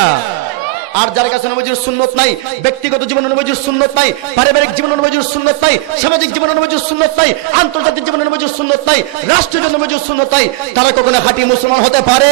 আর যার কাছে নবীজির সুন্নত নাই, ব্যক্তিগত জীবনে নবীজির সুন্নত নাই, পারিবারিক জীবনে নবীজির সুন্নত নাই, সামাজিক জীবনে নবীজির সুন্নত নাই, আন্তর্জাতিক জীবনে নবজির সুন্নত নাই রাষ্ট্রীয় নবীজির সুন্নত নাই, তারা কখনো খাঁটি মুসলমান হতে পারে?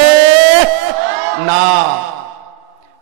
না।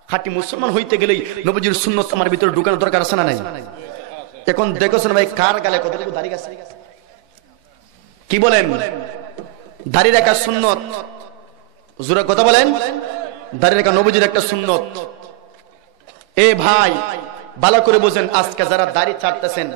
খাঁটি মুসলমান হইতে গেলেই নবীজির সুন্নত আমার ভিতরে ঢুকানোর দরকার আছে না নাই? এখন দেখোছেন ভাই, কার গালে কতটুকু দাড়ি গেছে? কি বলেন? দাড়ি রাখা সুন্নত। জোরে কথা বলেন? দাড়ি রাখা নবীজির একটা সুন্নত। এ ভাই, ভালো করে বোঝেন, আজকে যারা দাড়ি ছাড়তেছেন,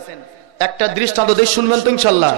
একটা দৃষ্টান্ত দিয়ে শুনবেন তো ইনশাল্লাহ।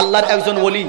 আল্লাহর একজন ওলি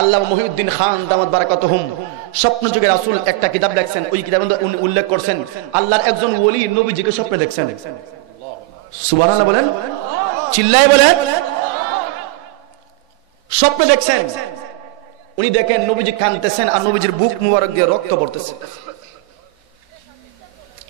আল্লাহ মহিউদ্দিন খান দামাত বারাকাত হুম স্বপ্ন যুগের রাসূল একটা কিতাব লেখছেন ওই মধ্যে উনি উল্লেখ করছেন, আল্লাহর একজন ওলি নবীজিকে স্বপ্নে দেখছেন। সুবহানাল্লাহ বলেন, চিল্লায় বলেন, স্বপ্নে দেখছেন। উনি দেখেন নবীজি কানতেছেন আর নবীজির বুক মুবারক দিয়ে রক্ত পড়তেছে।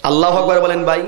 আল্লাহ আকবার বলেন, ভাই,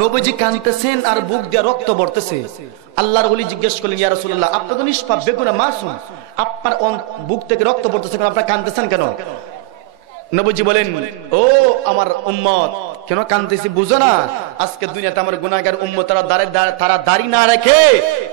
নবীজি কানতেছেন আর বুক দিয়ে রক্ত পড়তেছে। আল্লাহর ওলি জিজ্ঞেস করলেন, ইয়া রাসূলুল্লাহ, আপনি তো নিষ্পাপ, বেগুনা, মাসুম। আপনার বুক থেকে রক্ত পড়তেছে কেন? আপনার কানতেছেন কেন? নবীজি বলেন, ও আমার উম্মত, কেন কানতেছি বুঝো না। আজকে দুনিয়াতে আমার গুনাহগার উম্মত, তারা দাঁড়ে তারা দাড়ি না রেখে,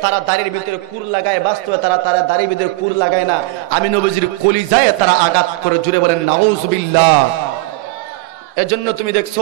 তারা দাড়ির ভিতরে কুর লাগায়, বাস্তবে তারা তারা দাড়ির ভিতরে কুর লাগায় না। আমি নবীজির কলি যায় তারা আঘাত করে জুড়ে বলেন, নাউজুবিল্লাহ। এজন্য তুমি দেখছ,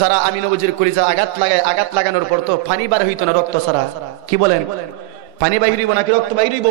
যারা আমি নবজির কলিজা আঘাত লাগায়, আঘাত লাগানোর পর তো পানি বার হইতো না রক্ত ছাড়া। কি বলেন? পানি বাহির হইব নাকি রক্ত বাহির হইব?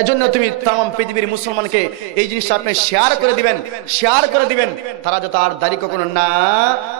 এজন্য তুমি তাম পৃথিবীর মুসলমানকে এই জিনিসটা আপনি শেয়ার করে দিবেন শেয়ার করে দিবেন। তারা যাতে আর দাড়ি কখনো না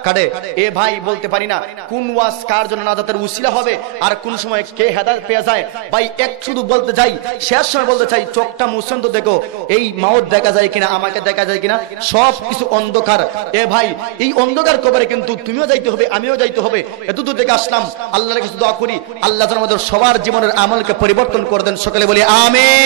কাটে। এ ভাই, বলতে পারি না কোন ওয়াজ কার জন্য নাজাতের উসিলা হবে আর কোন সময় কে হেদায়ত পেয়ে যায়। ভাই, এক শুধু বলতে চাই, শেষ সময় বলতে চাই, চোখটা মুসন তো দেখো, এই মাওত দেখা যায় কিনা, আমাকে দেখা যায় কিনা, সব কিছু অন্ধকার। এ ভাই, এই অন্ধকার কবরে কিন্তু তুমিও যাইতে হবে, আমিও যাইতে হবে। এত দূর থেকে আসলাম, আল্লাহর কাছে দোয়া করি, আল্লাহ যেন আমাদের সবার জীবনের আমলকে পরিবর্তন করে দেন, সকালে বলি, আমিন।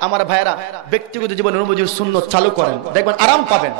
আমার ভাইয়েরা, ব্যক্তিগত জীবনে নবজির শূন্য চালু করেন, দেখবেন আরাম পাবেন।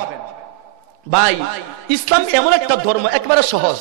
ভাই, ইসলাম এমন একটা ধর্ম, একেবারে সহজ।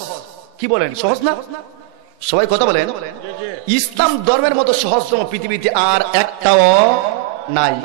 কি বলেন, সহজ না? সবাই কথা বলেন? ইসলাম ধর্মের মতো সহজ ধর্ম পৃথিবীতে আর একটাও নাই।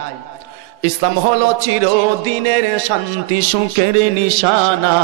ইসলাম হলো চিরদিনের শান্তি, সুখের নিশানা।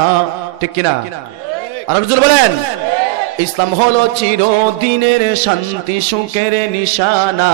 ঠিক কিনা? আর বলেন। ইসলাম হলো চিরদিনের শান্তি, সুখের নিশানা।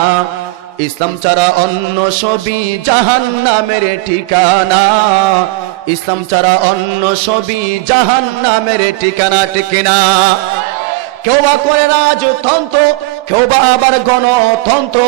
ইসলাম ছাড়া অন্য সবই জাহান নামের ঠিকানা। ইসলাম ছাড়া অন্য সবই জাহান নামের ঠিকানা ঠিকানা কেউ বা করে রাজতন্ত্র, কেউ বা আবার গণতন্ত্র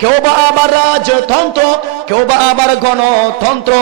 কেউ বা আবার রাজতন্ত্র, কেউ বা আবার গণতন্ত্র,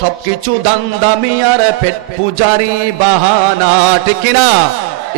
সবকিছু দান্দামি আর পেট পূজারি বাহানা, ঠিক কিনা?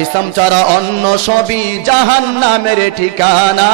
ইসলাম ছাড়া অন্য সবই জাহান নামের ঠিকানা।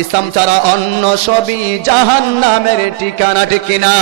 ইসলাম ছাড়া অন্য সবই জাহান নামের ঠিকানা, ঠিক কিনা?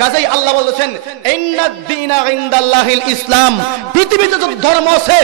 কাজেই আল্লাহ বলেছেন ইসলাম। পৃথিবীতে যত ধর্ম আছে,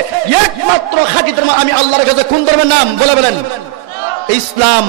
একমাত্র খাঁটি ধর্ম আমি আল্লাহর কাছে কোন ধর্মের নাম, বলে বলেন। ইসলাম।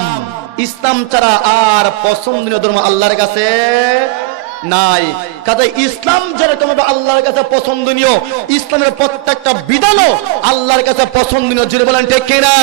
ইসলাম ছাড়া আর পছন্দনীয় ধর্ম আল্লাহর কাছে নাই। কাজে ইসলাম যেরকম আল্লাহর কাছে পছন্দনীয়, ইসলামের প্রত্যেকটা বিধানও আল্লাহর কাছে পছন্দনীয় জুড়ে বলেন ঠিক কিনা?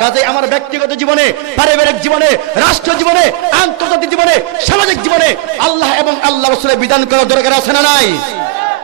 কাজে আমার ব্যক্তিগত জীবনে, পারিবারিক জীবনে রাষ্ট্র জীবনে, আন্তর্জাতিক জীবনে, সামাজিক জীবনে আল্লাহ এবং আল্লাহ রসুলের বিধান করার দরকার আছে না নাই?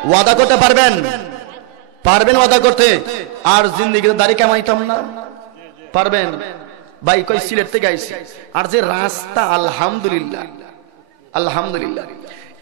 ওয়াদা করতে পারবেন? পারবেন ওয়াদা করতে? আর জিন্দিগিতে দাড়ি কামাইতাম না। পারবেন? ভাই, কই সিলেট থেকে আইছি? আর যে রাস্তা, আলহামদুলিল্লাহ। আলহামদুলিল্লাহ।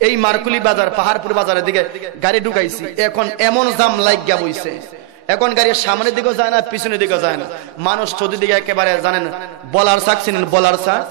এই মারকুলি বাজার, পাহাড়পুর বাজারের দিকে গাড়ি ঢুকাইছি। এখন এমন জাম লাগিয়া বইছে। এখন গাড়ির সামনের দিকেও যায় না, পিছনের দিকেও যায় না। মানুষ চতুর্দিকে একেবারে, জানেন, বলার শাক চিনেন, বলার শাক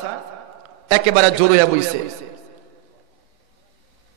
একেবারে জোরুয়া বইছে।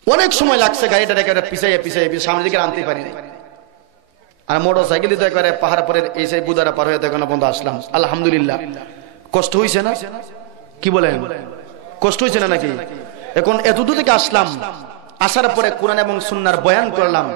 অনেক সময় লাগছে গাড়িটা একেবারে পিছাইয়া পিছাইয়া সামনের দিকে আনতে পারি আর মোটর সাইকেল তো একবারে পাহাড় পরে এই সেই বুদারা পার হয়ে বন্ধু, আসলাম। আলহামদুলিল্লাহ। কষ্ট হয়েছে না? কি বলেন? কষ্ট হয়েছে না নাকি? এখন এতদূর থেকে আসলাম, আসার পরে কোরআন এবং সুন্নার বয়ান করলাম।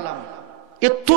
একটু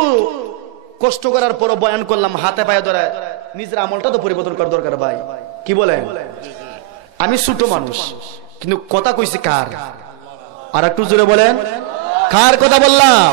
কষ্ট করার পর বয়ান করলাম, হাতে পায়ে ধরে। নিজের আমলটা তো পরিবর্তন করার দরকার ভাই। কি বলেন? আমি ছোট মানুষ, কিন্তু কথা কইছি কার? আর একটু জোরে বলেন। কার কথা বললাম?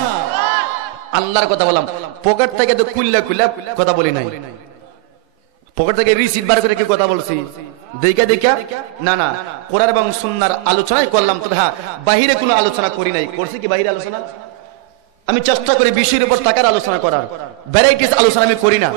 আল্লাহর কথা বললাম। পকেট থেকে তো কুল্লা কুল্লা কথা বলি নাই। পকেট থেকে রিসিট বার করে কি কথা বলছি? দেখা দেখা, না না, কোরআন এবং সুন্নার আলোচনাই করলাম। তবে হ্যাঁ বাহিরে কোনো আলোচনা করি নাই। করছি কি বাহিরে আলোচনা? আমি চেষ্টা করি বিষয়ের উপর টাকার আলোচনা করার। ভ্যারাইটিস আলোচনা আমি করি না।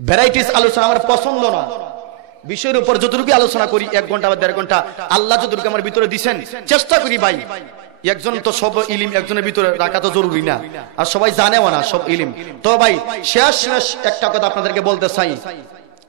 ভ্যারাইটিস আলোচনা আমার পছন্দ না। বিষয়ের উপর যতটুকু আলোচনা করি, এক ঘণ্টা বা দেড় ঘণ্টা, আল্লাহ যতটুকু আমার ভিতরে দিছেন, চেষ্টা করি ভাই। একজন তো সব ইলিম একজনের ভিতরে রাখা তো জরুরি না। আর সবাই জানেও না সব ইলিম। তো ভাই, শেষ শেষ একটা কথা আপনাদেরকে বলতে চাই।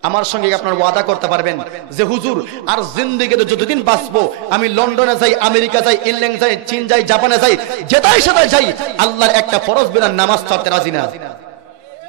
আমার সঙ্গে আপনার ওয়াদা করতে পারবেন যে, হুজুর, আর জিন্দিগিতে যতদিন বাঁচবো, আমি লন্ডনে যাই, আমেরিকা যাই, ইংল্যান্ড যাই, চীন যাই, জাপানে যাই যেটাই সেটাই যাই, আল্লাহর একটা ফরজ বিনা নামাজ ছাড়তে রাজি না।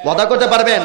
ওয়াদা করতে পারবেন?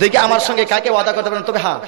দেখি আমার সঙ্গে কাকে ওয়াদা করতে পারেন তবে হ্যাঁ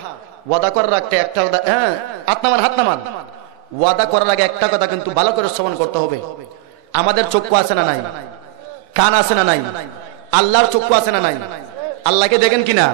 ওয়াদা করার একটা একটা হ্যাঁ হাত নামান হাত নামান। ওয়াদা করার আগে একটা কথা কিন্তু ভালো করে শ্রবণ করতে হবে। আমাদের চক্ষু আছে না নাই? কান আছে না নাই? আল্লাহর চক্ষু আছে না নাই? আল্লাহকে দেখেন কিনা?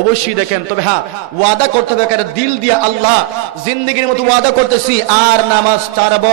অবশ্যই দেখেন। তবে হ্যাঁ ওয়াদা করতে হবে একেবারে দিল দিয়ে আল্লাহ, জিন্দগির মতো ওয়াদা করতেছি, আর নামাজ ছাড়ব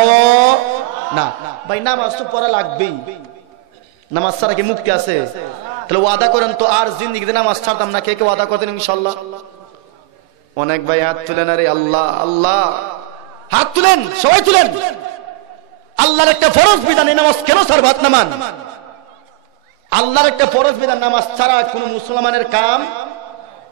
না। ভাই, নামাজ তো পড়া লাগবেই। নামাজ ছাড়া কি মুক্তি আছে? তাহলে ওয়াদা করেন তো আর জিন্দিগিতে নামাজ ছাড়তাম না, কে কে ওয়াদা করতেন ইনশাল্লাহ? অনেক ভাই হাত তুলেন আরে আল্লাহ আল্লাহ। হাত তুলেন, সবাই তুলেন। আল্লাহর একটা ফরজ বিধান, এই নামাজ কেন ছাড়বো? হাত নামান। আল্লাহর একটা ফরজ বিধান, নামাজ ছাড়া কোন মুসলমানের কাম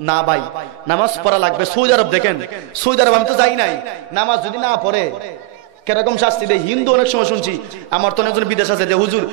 না ভাই। নামাজ পড়া লাগবে। সৌদি আরব দেখেন, সৌদি আরব আমি তো যাই নাই। নামাজ যদি না পড়ে, কীরকম শাস্তি দেয়? হিন্দু অনেক সময় শুনছি, আমার তো একজন বিদেশ আছে, যে হুজুর,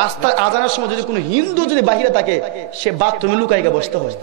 রাস্তা আজানোর সময় যদি কোনো হিন্দু যদি বাহিরে থাকে, সে বাথরুমে লুকাইকে বসতে হয়।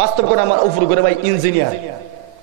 বাস্তব করে আমার উপর করে ভাই, ইঞ্জিনিয়ার।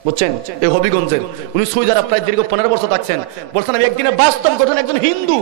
বুঝছেন? এই হবিগঞ্জের। উনি সৌদি আরব প্রায় দীর্ঘ পনেরো বছর থাকছেন। বলছেন, আমি একদিনে বাস্তব ঘটনা একজন হিন্দু।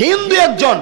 হিন্দু একজন।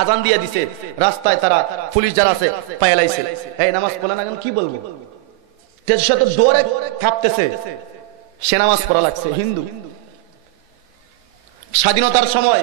আজান দিয়ে দিছে। রাস্তায় তারা পুলিশ যারা আছে পায়ালাইছে এই নামাজ পড়ে না কি বলব? তেজের সাথে দৌড়ে কাঁপতেছে সে নামাজ পড়া লাগছে, হিন্দু। স্বাধীনতার সময়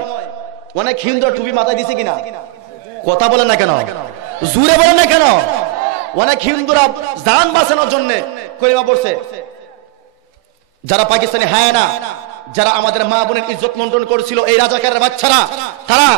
অনেক হিন্দু টুপি মাথায় দিছে কিনা? কথা বলে না কেন? জুড়ে বলে না কেন? অনেক হিন্দুরা জান বাঁচানোর জন্য কলিমা পড়ছে। যারা পাকিস্তানি হায় না যারা আমাদের মা বোনের ইজ্জত লন্ডন করেছিল এই রাজাকারের বাচ্চারা, তারা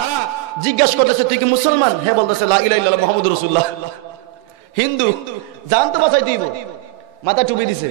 জিজ্ঞাসা করতেছে, তুই কি মুসলমান? হ্যাঁ বলতেছে ইলাহা ইল্লাল্লাহ হিন্দু জান তো বাঁচাই দিব। মাথা টুপি দিছে।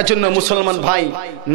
এজন্য মুসলমান ভাই,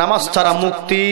নামাজ ছাড়া মুক্তি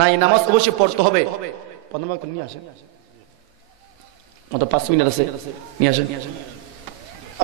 নাই। নামাজ অবশ্যই পড়তে হবে। নিয়ে আসেন। পাঁচ মিনিট আছে। নিয়ে আসেন।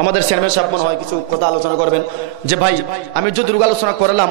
আমাদের চেয়ারম্যান সাহেব মনে হয় কিছু কথা আলোচনা করবেন। যে ভাই, আমি যতটুকু আলোচনা করলাম,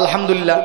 আলহামদুলিল্লাহ,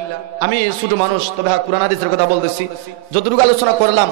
আমি ছোট মানুষ, তবে হ্যাঁ কোরআন কথা বলতেছি। যতটুকু আলোচনা করলাম,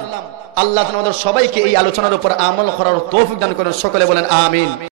আল্লাহ আমাদের সবাইকে এই আলোচনার উপর আমল করার তৌফিক দান করেন। সকলে বলেন, আমিন।